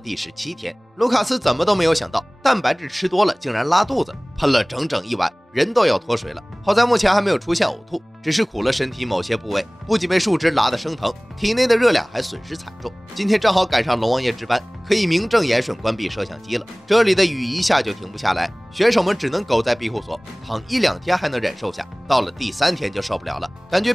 第十七天，卢卡斯怎么都没有想到。蛋白质吃多了竟然拉肚子，喷了整整一碗，人都要脱水了。好在目前还没有出现呕吐，只是苦了身体某些部位，不仅被树枝拉得生疼，体内的热量还损失惨重。今天正好赶上龙王爷值班，可以名正言顺关闭摄像机了。这里的雨一下就停不下来，选手们只能苟在庇护所躺一两天还能忍受下，到了第三天就受不了了，感觉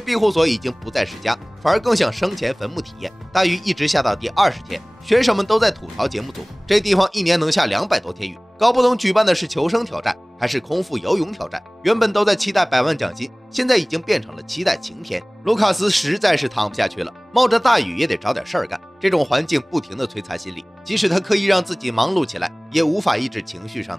庇护所已经不再是家，反而更像生前坟墓体验。大雨一直下到第二十天，选手们都在吐槽节目组，这地方一年能下两百多天雨，搞不懂举办的是求生挑战还是空腹游泳挑战。原本都在期待百万奖金，现在已经变成了期待晴天。卢卡斯实在是躺不下去了，冒着大雨也得找点事儿干。这种环境不停的摧残心理，即使他刻意让自己忙碌起来，也无法抑制情绪上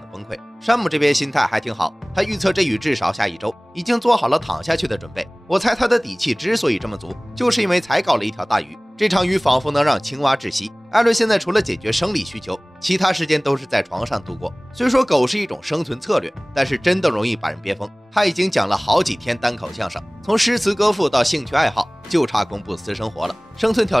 的崩溃。山姆这边心态还挺好，他预测这雨至少下一周，已经做好了躺下去的准备。我猜他的底气之所以这么足，就是因为才搞了一条大鱼。这场雨仿佛能让青蛙窒息。艾伦现在除了解决生理需求，其他时间都是在床上度过。虽说狗是一种生存策略，但是真的容易把人憋疯。他已经讲了好几天单口相声，从诗词歌赋到兴趣爱好，就差公布私生活了。生存挑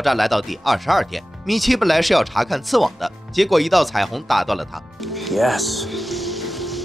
战来到第二十二天，米奇本来是要查看刺网的，结果一道彩虹打断了他。Yes.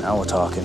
Now we're talking.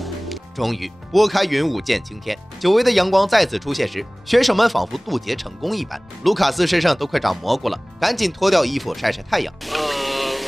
终于拨开云雾见青天，久违的阳光再次出现时，选手们仿佛渡劫成功一般。卢卡斯身上都快长蘑菇了，赶紧脱掉衣服晒晒太阳。Oh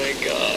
my god.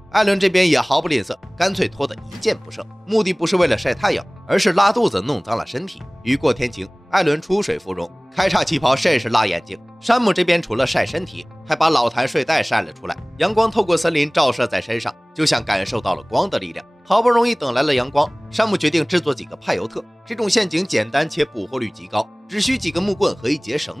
艾伦这边也毫不吝啬，干脆脱得一件不剩，目的不是为了晒太阳，而是拉肚子弄脏了身体。雨过天晴，艾伦出水芙蓉，开叉旗袍甚是辣眼睛。山姆这边除了晒身体，还把老坛睡袋晒了出来，阳光透过森林照射在身上，就像感受到了光的力量。好不容易等来了阳光，山姆决定制作几个派尤特。这种陷阱简单且捕获率极高，只需几个木棍和一节绳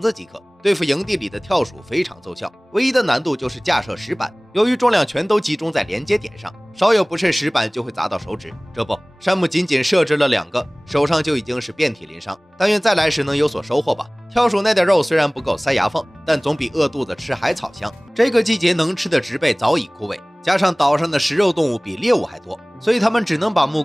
子即可。对付营地里的跳鼠非常奏效，唯一的难度就是架设石板。由于重量全都集中在连接点上，稍有不慎，石板就会砸到手指。这不，山姆仅仅设置了两个，手上就已经是遍体鳞伤。但愿再来时能有所收获吧。跳鼠那点肉虽然不够塞牙缝，但总比饿肚子吃海草香。这个季节能吃的植被早已枯萎，加上岛上的食肉动物比猎物还多，所以他们只能把目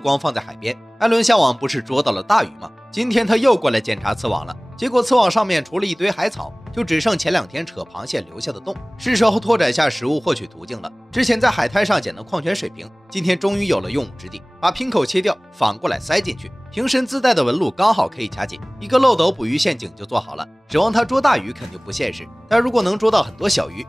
光放在海边。艾伦向往不是捉到了大鱼吗？今天他又过来检查刺网了，结果刺网上面除了一堆海草，就只剩前两天扯螃蟹留下的洞，是时候拓展下食物获取途径了。之前在海滩上捡的矿泉水瓶，今天终于有了用武之地，把瓶口切掉，反过来塞进去，瓶身自带的纹路刚好可以卡紧，一个漏斗捕鱼陷阱就做好了。指望它捉大鱼肯定不现实，但如果能捉到很多小鱼，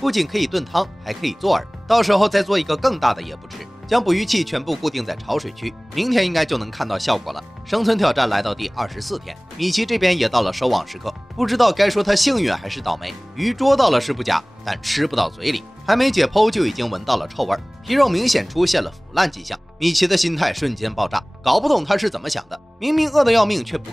不仅可以炖汤，还可以做饵，到时候再做一个更大的也不迟。将捕鱼器全部固定在潮水区，明天应该就能看到效果了。生存挑战来到第二十四天，米奇这边也到了收网时刻，不知道该说他幸运还是倒霉。鱼捉到了是不假，但吃不到嘴里，还没解剖就已经闻到了臭味，皮肉明显出现了腐烂迹象。米奇的心态瞬间爆炸，搞不懂他是怎么想的，明明饿得要命却不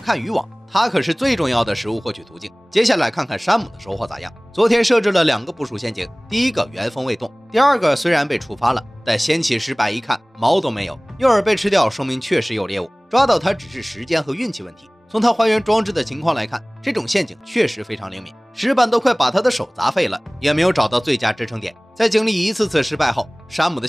看渔网，他可是最重要的食物获取途径。接下来看看山姆的收获咋样。昨天设置了两个部署陷阱，第一个原封未动，第二个虽然被触发了，但掀起石板一看，毛都没有。诱饵被吃掉，说明确实有猎物，抓到他只是时间和运气问题。从他还原装置的情况来看，这种陷阱确实非常灵敏，石板都快把他的手砸废了，也没有找到最佳支撑点。在经历一次次失败后，山姆的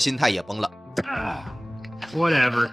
心态也崩了。Whatever.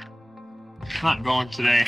Not going today.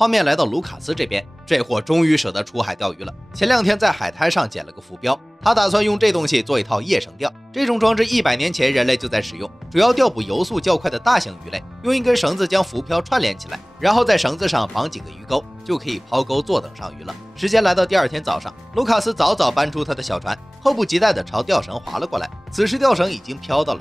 画面来到卢卡斯这边，这货终于舍得出海钓鱼了。前两天在海滩上捡了个浮标，他打算用这东西做一套夜绳钓。这种装置一百年前人类就在使用，主要钓捕游速较快的大型鱼类。用一根绳子将浮漂串联起来，然后在绳子上绑几个鱼钩，就可以抛钩坐等上鱼了。时间来到第二天早上，卢卡斯早早搬出他的小船，迫不及待地朝钓绳划了过来。此时钓绳已经飘到了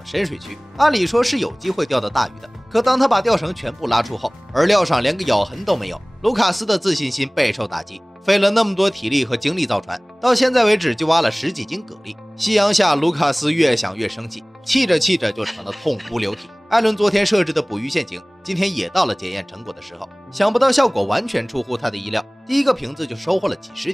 深水区，按理说是有机会钓到大鱼的。可当他把钓绳全部拉出后，饵料上连个咬痕都没有，卢卡斯的自信心备受打击。费了那么多体力和精力造船，到现在为止就挖了十几斤蛤蜊。夕阳下，卢卡斯越想越生气，气着气着就成了痛哭流涕。艾伦昨天设置的捕鱼陷阱，今天也到了检验成果的时候。想不到效果完全出乎他的意料，第一个瓶子就收获了几十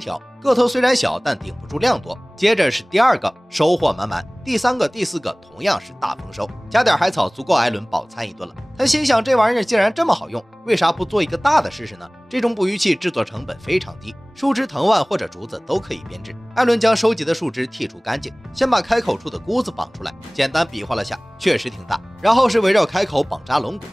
条，个头虽然小，但顶不住量多。接着是第二个，收获满满；第三个、第四个同样是大丰收，加点海草足够艾伦饱餐一顿了。他心想，这玩意儿竟然这么好用，为啥不做一个大的试试呢？这种捕鱼器制作成本非常低，树枝、藤蔓或者竹子都可以编制。艾伦将收集的树枝剔除干净，先把开口处的箍子绑出来，简单比划了下，确实挺大。然后是围绕开口绑扎龙骨，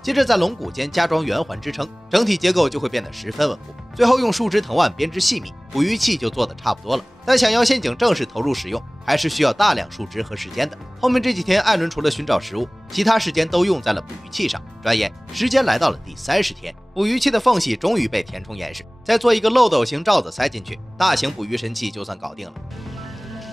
接着在龙骨间加装圆环支撑，整体结构就会变得十分稳固。最后用树枝藤蔓编织细密，捕鱼器就做的差不多了。但想要陷阱正式投入使用，还是需要大量树枝和时间的。后面这几天，艾伦除了寻找食物，其他时间都用在了捕鱼器上。转眼时间来到了第三十天，捕鱼器的缝隙终于被填充严实，再做一个漏斗形罩子塞进去，大型捕鱼神器就算搞定了。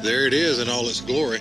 There it is in all its glory.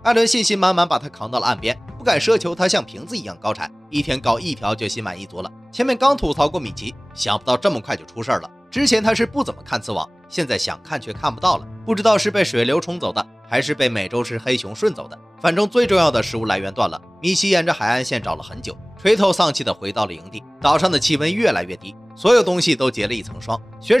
艾伦信心满满把他扛到了岸边，不敢奢求他像瓶子一样高产，一天搞一条就心满意足了。前面刚吐槽过米奇，想不到这么快就出事了。之前他是不怎么看刺网，现在想看却看不到了，不知道是被水流冲走的，还是被美洲狮黑熊顺走的。反正最重要的食物来源断了。米奇沿着海岸线找了很久，垂头丧气地回到了营地。岛上的气温越来越低，所有东西都结了一层霜。选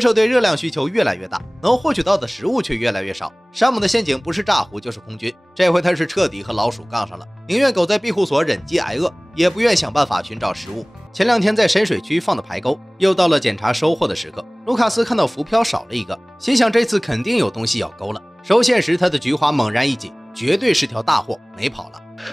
手对热量需求越来越大，能获取到的食物却越来越少。山姆的陷阱不是炸湖就是空军，这回他是彻底和老鼠杠上了，宁愿苟在庇护所忍饥挨饿，也不愿想办法寻找食物。前两天在深水区放的排钩，又到了检查收获的时刻。卢卡斯看到浮漂少了一个，心想这次肯定有东西要钩了。收线时，他的菊花猛然一紧，绝对是条大货，没跑了。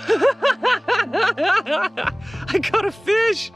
I caught a fish.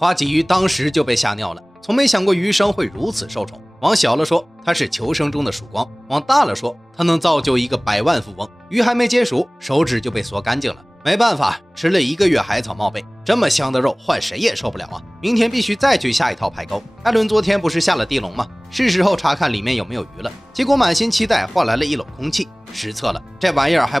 花鲫鱼当时就被吓尿了，从没想过鱼生会如此受宠。往小了说，它是求生中的曙光；往大了说，它能造就一个百万富翁。鱼还没煎熟，手指就被嗦干净了。没办法，吃了一个月海草冒背，这么香的肉换谁也受不了啊！明天必须再去下一套排钩。艾伦昨天不是下了地笼吗？是时候查看里面有没有鱼了。结果满心期待换来了一篓空气，失策了。这玩意儿还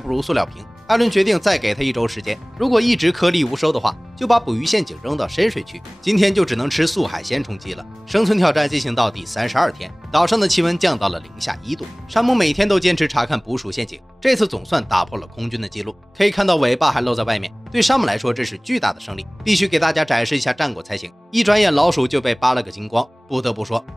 不如塑料瓶。艾伦决定再给他一周时间，如果一直颗粒无收的话，就把捕鱼陷阱扔到深水区。今天就只能吃素海鲜充饥了。生存挑战进行到第三十二天，岛上的气温降到了零下一度。山姆每天都坚持查看捕鼠陷阱，这次总算打破了空军的记录。可以看到尾巴还露在外面，对山姆来说这是巨大的胜利，必须给大家展示一下战果才行。一转眼老鼠就被扒了个精光，不得不说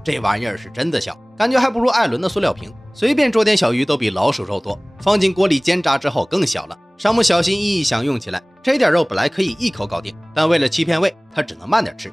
这玩意儿是真的小，感觉还不如艾伦的塑料瓶。随便捉点小鱼都比老鼠肉多，放进锅里煎炸之后更小了。山姆小心翼翼享用起来，这点肉本来可以一口搞定，但为了欺骗胃，他只能慢点吃。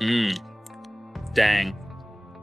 Mmm. Dang.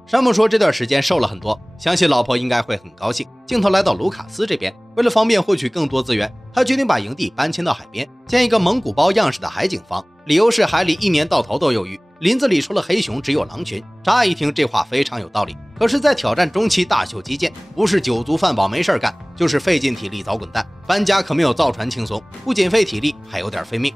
山姆说这段时间瘦了很多，相信老婆应该会很高兴。镜头来到卢卡斯这边，为了方便获取更多资源，他决定把营地搬迁到海边，建一个蒙古包样式的海景房。理由是海里一年到头都有鱼，林子里除了黑熊只有狼群。乍一听这话非常有道理，可是，在挑战中期大秀基建，不是酒足饭饱没事干，就是费尽体力早滚蛋。搬家可没有造船轻松，不仅费体力，还有点费命。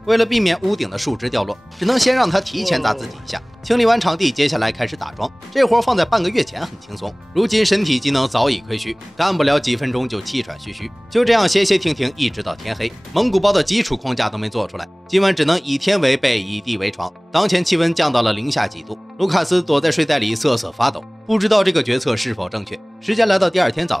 为了避免屋顶的树枝掉落，只能先让他提前砸自己一下。清理完场地，接下来开始打桩。这活放在半个月前很轻松，如今身体机能早已亏虚，干不了几分钟就气喘吁吁。就这样歇歇停停，一直到天黑。蒙古包的基础框架都没做出来，今晚只能以天为被，以地为床。当前气温降到了零下几度，卢卡斯躲在睡袋里瑟瑟发抖，不知道这个决策是否正确。时间来到第二天早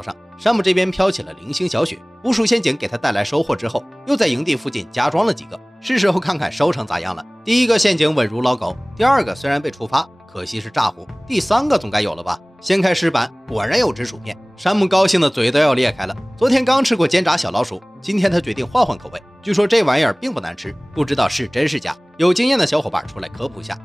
上，山姆这边飘起了零星小雪，无数陷阱给他带来收获之后，又在营地附近加装了几个，是时候看看收成咋样了。第一个陷阱稳如老狗，第二个虽然被触发，可惜是炸糊，第三个总该有了吧？掀开石板，果然有只薯片，山姆高兴的嘴都要裂开了。昨天刚吃过煎炸小老鼠，今天他决定换换口味。据说这玩意儿并不难吃，不知道是真是假。有经验的小伙伴出来科普一下。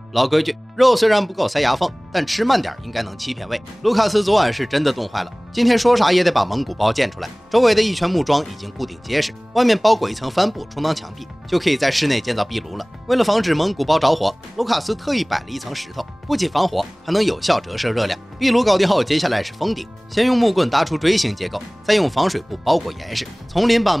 老规矩，肉虽然不够塞牙缝，但吃慢点应该能欺骗胃。卢卡斯昨晚是真的冻坏了，今天说啥也得把蒙古包建出来。周围的一圈木桩已经固定结实，外面包裹一层帆布充当墙壁，就可以在室内建造壁炉了。为了防止蒙古包着火，卢卡斯特意摆了一层石头，不仅防火，还能有效折射热量。壁炉搞定后，接下来是封顶，先用木棍搭出锥形结构，再用防水布包裹严实，丛林版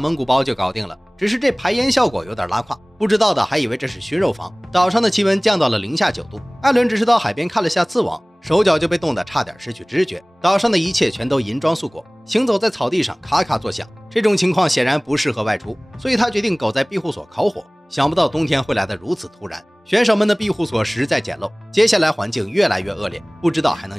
蒙古包就搞定了。只是这排烟效果有点拉胯，不知道的还以为这是熏肉房。岛上的气温降到了零下九度，艾伦只是到海边看了下刺网，手脚就被冻得差点失去知觉。岛上的一切全都银装素裹，行走在草地上咔咔作响。这种情况显然不适合外出，所以他决定苟在庇护所烤火。想不到冬天会来得如此突然，选手们的庇护所实在简陋。接下来环境越来越恶劣，不知道还能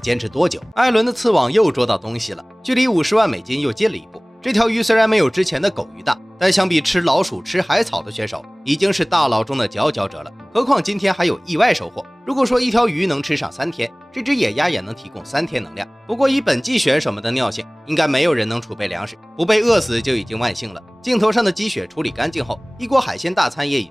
坚持多久。艾伦的刺网又捉到东西了，距离五十万美金又近了一步。这条鱼虽然没有之前的狗鱼大，但相比吃老鼠、吃海草的选手，已经是大佬中的佼佼者了。何况今天还有意外收获。如果说一条鱼能吃上三天，这只野鸭也能提供三天能量。不过以本季选手们的尿性，应该没有人能储备粮食，不被饿死就已经万幸了。镜头上的积雪处理干净后，一锅海鲜大餐也已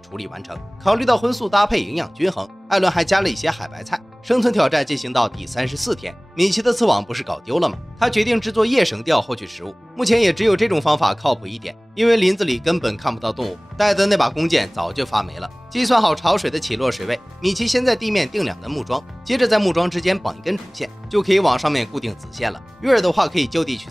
处理完成。考虑到荤素搭配营养均衡，艾伦还加了一些海白菜。生存挑战进行到第三十四天，米奇的刺网不是搞丢了吗？他决定制作夜绳钓获取食物。目前也只有这种方法靠谱一点，因为林子里根本看不到动物，带的那把弓箭早就发霉了。计算好潮水的起落水位，米奇先在地面钉两根木桩，接着在木桩之间绑一根主线，就可以往上面固定子线了。鱼饵的话可以就地取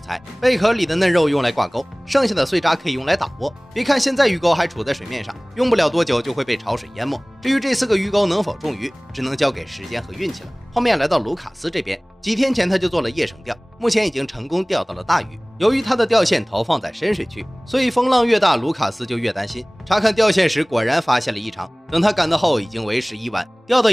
材，贝壳里的嫩肉用来挂钩，剩下的碎渣可以用来打窝。别看现在鱼钩还处在水面上，用不了多久就会被潮水淹没。至于这四个鱼钩能否中鱼，只能交给时间和运气了。后面来到卢卡斯这边，几天前他就做了夜绳钓，目前已经成功钓到了大鱼。由于他的钓线投放在深水区，所以风浪越大，卢卡斯就越担心。查看钓线时，果然发现了异常。等他赶到后，已经为时已晚，钓的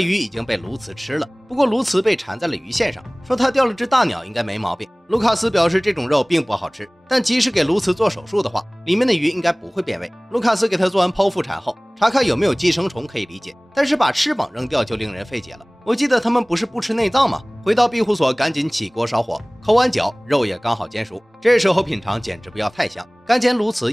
鱼已经被鸬鹚吃了。不过鸬鹚被缠在了鱼线上，说他钓了只大鸟，应该没毛病。卢卡斯表示这种肉并不好吃，但即使给鸬鹚做手术的话，里面的鱼应该不会变味。卢卡斯给他做完剖腹产后，查看有没有寄生虫可以理解，但是把翅膀扔掉就令人费解了。我记得他们不是不吃内脏吗？回到庇护所，赶紧起锅烧火，抠完脚，肉也刚好煎熟。这时候品尝简直不要太香，干煎如此，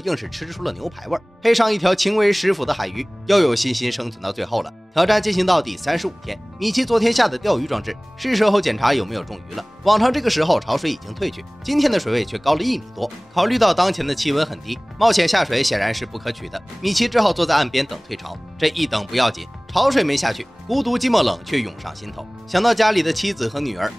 硬是吃出了牛排味儿。配上一条轻微食腐的海鱼，又有信心生存到最后了。挑战进行到第三十五天，米奇昨天下的钓鱼装置是时候检查有没有中鱼了。往常这个时候潮水已经退去，今天的水位却高了一米多。考虑到当前的气温很低，冒险下水显然是不可取的。米奇只好坐在岸边等退潮。这一等不要紧，潮水没下去，孤独寂寞冷却涌上心头。想到家里的妻子和女儿，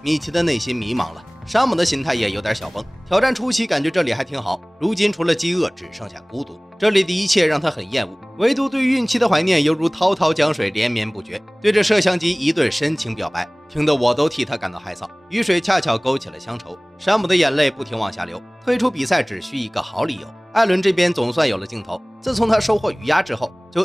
米奇的内心迷茫了。山姆的心态也有点小崩。挑战初期感觉这里还挺好，如今除了饥饿，只剩下孤独。这里的一切让他很厌恶，唯独对孕期的怀念犹如滔滔江水连绵不绝。对着摄像机一顿深情表白，听得我都替他感到害臊。雨水恰巧勾起了乡愁，山姆的眼泪不停往下流。退出比赛只需一个好理由。艾伦这边总算有了镜头。自从他收获鱼鸭之后，就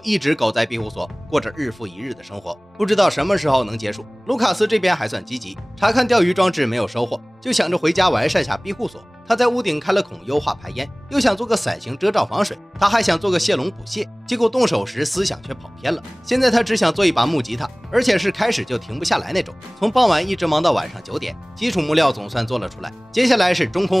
一直苟在庇护所，过着日复一日的生活，不知道什么时候能结束。卢卡斯这边还算积极，查看钓鱼装置没有收获，就想着回家完善下庇护所。他在屋顶开了孔，优化排烟，又想做个伞形遮罩防水。他还想做个蟹笼捕蟹，结果动手时思想却跑偏了。现在他只想做一把木吉他，而且是开始就停不下来那种。从傍晚一直忙到晚上九点，基础木料总算做了出来。接下来是中空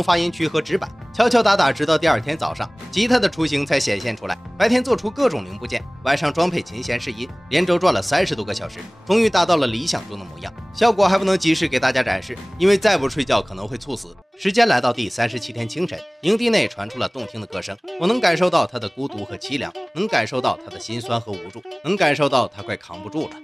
发音区和纸板，敲敲打打，直到第二天早上，吉他的雏形才显现出来。白天做出各种零部件，晚上装配琴弦试音，连轴转了三十多个小时，终于达到了理想中的模样。效果还不能及时给大家展示，因为再不睡觉可能会猝死。时间来到第三十七天清晨，营地内传出了动听的歌声。我能感受到他的孤独和凄凉，能感受到他的心酸和无助，能感受到他快扛不住了。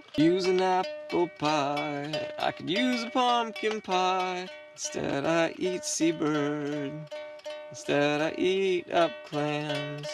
Instead, I eat up clams.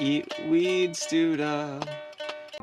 Eat weed stewed up.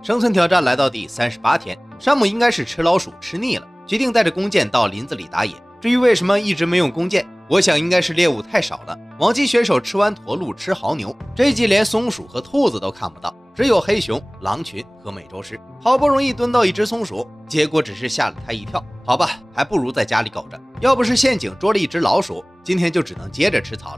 生存挑战来到第三十八天，山姆应该是吃老鼠吃腻了，决定带着弓箭到林子里打野。至于为什么一直没用弓箭，我想应该是猎物太少了。往期选手吃完驼鹿吃牦牛，这一季连松鼠和兔子都看不到，只有黑熊、狼群和美洲狮。好不容易蹲到一只松鼠，结果只是吓了它一跳。好吧，还不如在家里苟着。要不是陷阱捉了一只老鼠，今天就只能接着吃草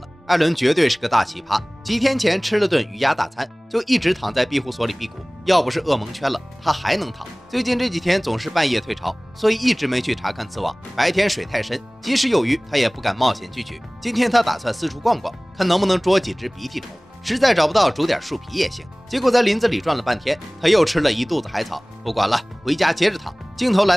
了。艾伦绝对是个大奇葩，几天前吃了顿鱼鸭大餐，就一直躺在庇护所里辟谷。要不是噩梦圈了，他还能躺。最近这几天总是半夜退潮，所以一直没去查看刺网。白天水太深，即使有鱼，他也不敢冒险去取。今天他打算四处逛逛，看能不能捉几只鼻涕虫。实在找不到，煮点树皮也行。结果在林子里转了半天，他又吃了一肚子海草。不管了，回家接着躺。镜头来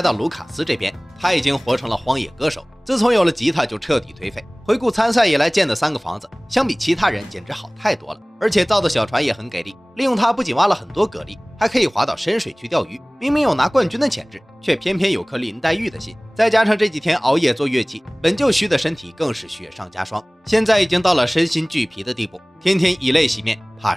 到卢卡斯这边，他已经活成了荒野歌手。自从有了吉他，就彻底颓废。回顾参赛以来建的三个房子，相比其他人简直好太多了。而且造的小船也很给力，利用它不仅挖了很多蛤蜊，还可以滑到深水区钓鱼。明明有拿冠军的潜质，却偏偏有颗林黛玉的心。再加上这几天熬夜做乐器，本就虚的身体更是雪上加霜。现在已经到了身心俱疲的地步，天天以泪洗面，怕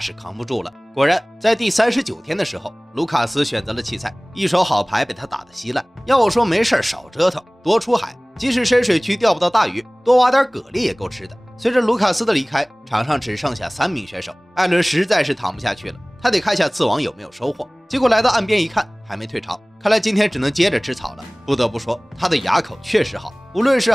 是扛不住了。果然，在第三十九天的时候，卢卡斯选择了弃赛，一手好牌被他打得稀烂。要我说，没事少折腾，多出海。即使深水区钓不到大鱼，多挖点蛤蜊也够吃的。随着卢卡斯的离开，场上只剩下三名选手。艾伦实在是躺不下去了，他得看一下刺网有没有收获。结果来到岸边一看，还没退潮，看来今天只能接着吃草了。不得不说，他的牙口确实好，无论是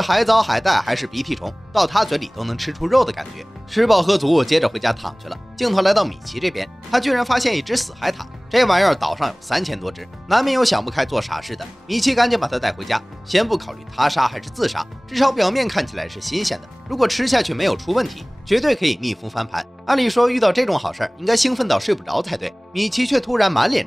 海藻、海带还是鼻涕虫，到他嘴里都能吃出肉的感觉。吃饱喝足，接着回家躺去了。镜头来到米奇这边，他居然发现一只死海獭。这玩意儿岛上有三千多只，难免有想不开做傻事的。米奇赶紧把它带回家，先不考虑他杀还是自杀，至少表面看起来是新鲜的。如果吃下去没有出问题，绝对可以逆风翻盘。按理说遇到这种好事儿，应该兴奋到睡不着才对。米奇却突然满脸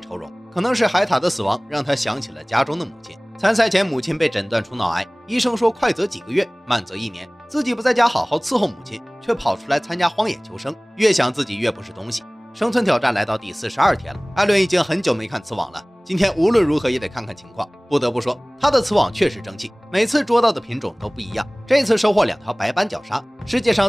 愁容，可能是海獭的死亡让他想起了家中的母亲。参赛前，母亲被诊断出脑癌，医生说快则几个月，慢则一年。自己不在家好好伺候母亲，却跑出来参加荒野求生，越想自己越不是东西。生存挑战来到第四十二天了，艾伦已经很久没看磁网了。今天无论如何也得看看情况。不得不说，他的磁网确实争气，每次捉到的品种都不一样。这次收获两条白斑角鲨，世界上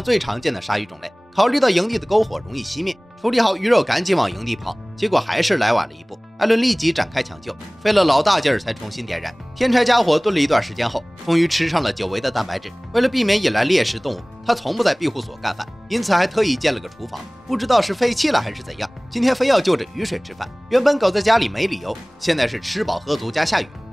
最常见的鲨鱼种类。考虑到营地的篝火容易熄灭，处理好鱼肉，赶紧往营地跑。结果还是来晚了一步。艾伦立即展开抢救，费了老大劲儿才重新点燃。天柴家伙炖了一段时间后，终于吃上了久违的蛋白质。为了避免引来猎食动物，他从不在庇护所干饭，因此还特意建了个厨房。不知道是废弃了还是怎样，今天非要就着雨水吃饭。原本狗在家里没理由，现在是吃饱喝足加下雨，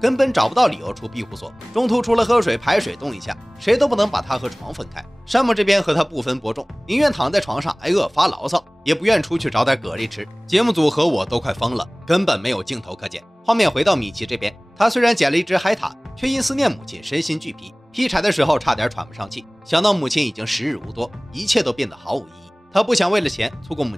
根本找不到理由出庇护所。中途除了喝水、排水、动一下，谁都不能把它和床分开。山姆这边和他不分伯仲，宁愿躺在床上挨饿发牢骚，也不愿出去找点蛤蜊吃。节目组和我都快疯了，根本没有镜头可剪。画面回到米奇这边，他虽然捡了一只海獭，却因思念母亲身心俱疲，劈柴的时候差点喘不上气。想到母亲已经时日无多，一切都变得毫无意义。他不想为了钱错过母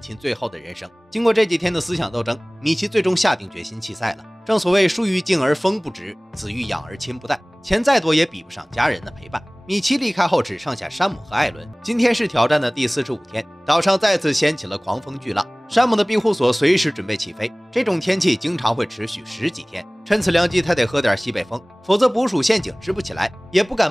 亲最后的人生。经过这几天的思想斗争，米奇最终下定决心弃赛了。正所谓树欲静而风不止，子欲养而亲不待，钱再多也比不上家人的陪伴。米奇离开后，只剩下山姆和艾伦。今天是挑战的第四十五天，岛上再次掀起了狂风巨浪。山姆的庇护所随时准备起飞，这种天气经常会持续十几天。趁此良机，他得喝点西北风，否则捕鼠陷阱支不起来，也不敢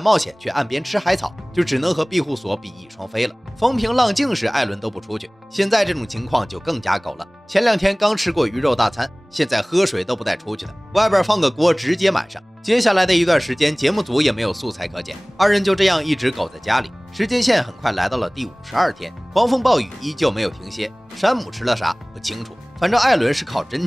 冒险去岸边吃海草，就只能和庇护所比翼双飞了。风平浪静时，艾伦都不出去，现在这种情况就更加狗了。前两天刚吃过鱼肉大餐，现在喝水都不带出去的，外边放个锅直接满上。接下来的一段时间，节目组也没有素材可剪，二人就这样一直苟在家里。时间线很快来到了第五十二天，狂风暴雨依旧没有停歇。山姆吃了啥不清楚，反正艾伦是靠真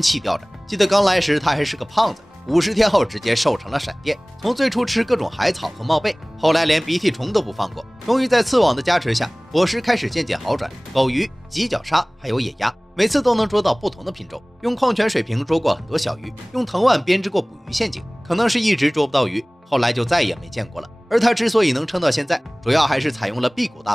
气吊着。记得刚来时他还是个胖子，五十天后直接瘦成了闪电。从最初吃各种海草和帽贝，后来连鼻涕虫都不放过，终于在刺网的加持下，伙食开始渐渐好转。狗鱼、犄角鲨还有野鸭，每次都能捉到不同的品种。用矿泉水瓶捉过很多小鱼，用藤蔓编织过捕鱼陷阱。可能是一直捉不到鱼，后来就再也没见过了。而他之所以能撑到现在，主要还是采用了辟谷大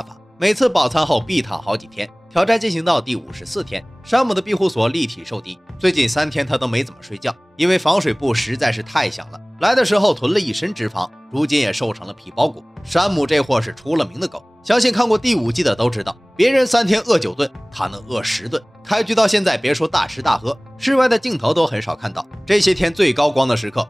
法，每次饱餐后必躺好几天。挑战进行到第五十四天，山姆的庇护所立体受敌。最近三天他都没怎么睡觉，因为防水布实在是太响了。来的时候囤了一身脂肪，如今也瘦成了皮包骨。山姆这货是出了名的狗，相信看过第五季的都知道，别人三天饿九顿，他能饿十顿。开局到现在，别说大吃大喝，室外的镜头都很少看到。这些天最高光的时刻，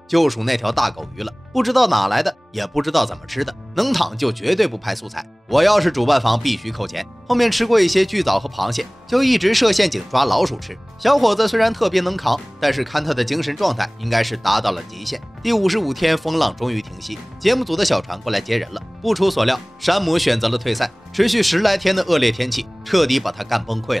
就属那条大狗鱼了。不知道哪来的，也不知道怎么吃的，能躺就绝对不拍素材。我要是主办方，必须扣钱。后面吃过一些巨藻和螃蟹，就一直设陷阱抓老鼠吃。小伙子虽然特别能扛，但是看他的精神状态，应该是达到了极限。第五十五天，风浪终于停息，节目组的小船过来接人了。不出所料，山姆选择了退赛。持续十来天的恶劣天气，彻底把他干崩溃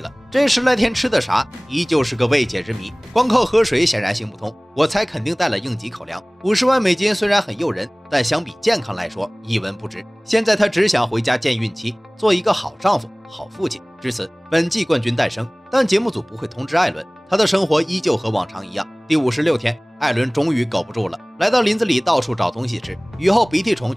了。这十来天吃的啥，依旧是个未解之谜。光靠喝水显然行不通，我猜肯定带了应急口粮。五十万美金虽然很诱人，但相比健康来说一文不值。现在他只想回家见孕期，做一个好丈夫、好父亲。至此，本季冠军诞生。但节目组不会通知艾伦，他的生活依旧和往常一样。第五十六天，艾伦终于苟不住了，来到林子里到处找东西吃。雨后鼻涕虫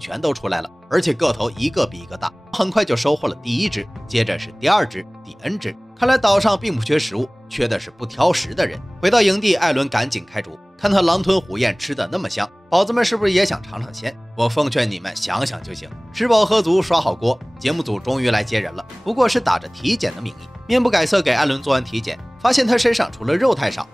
全都出来了，而且个头一个比一个大。很快就收获了第一只，接着是第二只、第 N 只。看来岛上并不缺食物，缺的是不挑食的人。回到营地，艾伦赶紧开煮，看他狼吞虎咽吃的那么香，宝子们是不是也想尝尝鲜？我奉劝你们想想就行，吃饱喝足，刷好锅。节目组终于来接人了，不过是打着体检的名义。面不改色给艾伦做完体检，发现他身上除了肉太少，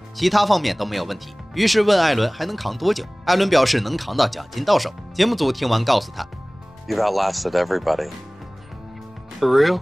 其他方面都没有问题。于是问艾伦还能扛多久？艾伦表示能扛到奖金到手。节目组听完告诉他：“You've outlasted everybody. For real?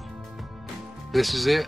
This is it?”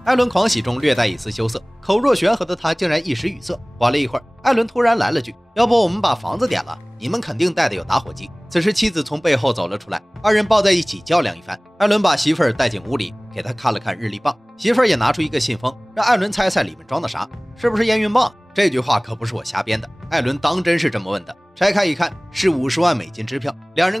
艾伦狂喜中略带一丝羞涩，口若悬河的他竟然一时语塞。过了一会儿，艾伦突然来了句：“要不我们把房子点了？你们肯定带的有打火机。”此时妻子从背后走了出来，二人抱在一起较量一番。艾伦把媳妇儿带进屋里，给他看了看日历棒，媳妇儿也拿出一个信封，让艾伦猜猜里面装的啥，是不是验孕棒？这句话可不是我瞎编的，艾伦当真是这么问的。拆开一看，是五十万美金支票。两人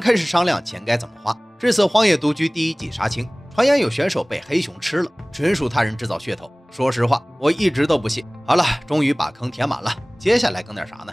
开始商量钱该怎么花。至此，荒野独居第一季杀青。传言有选手被黑熊吃了，纯属他人制造噱头。说实话，我一直都不信。好了，终于把坑填满了，接下来更点啥呢？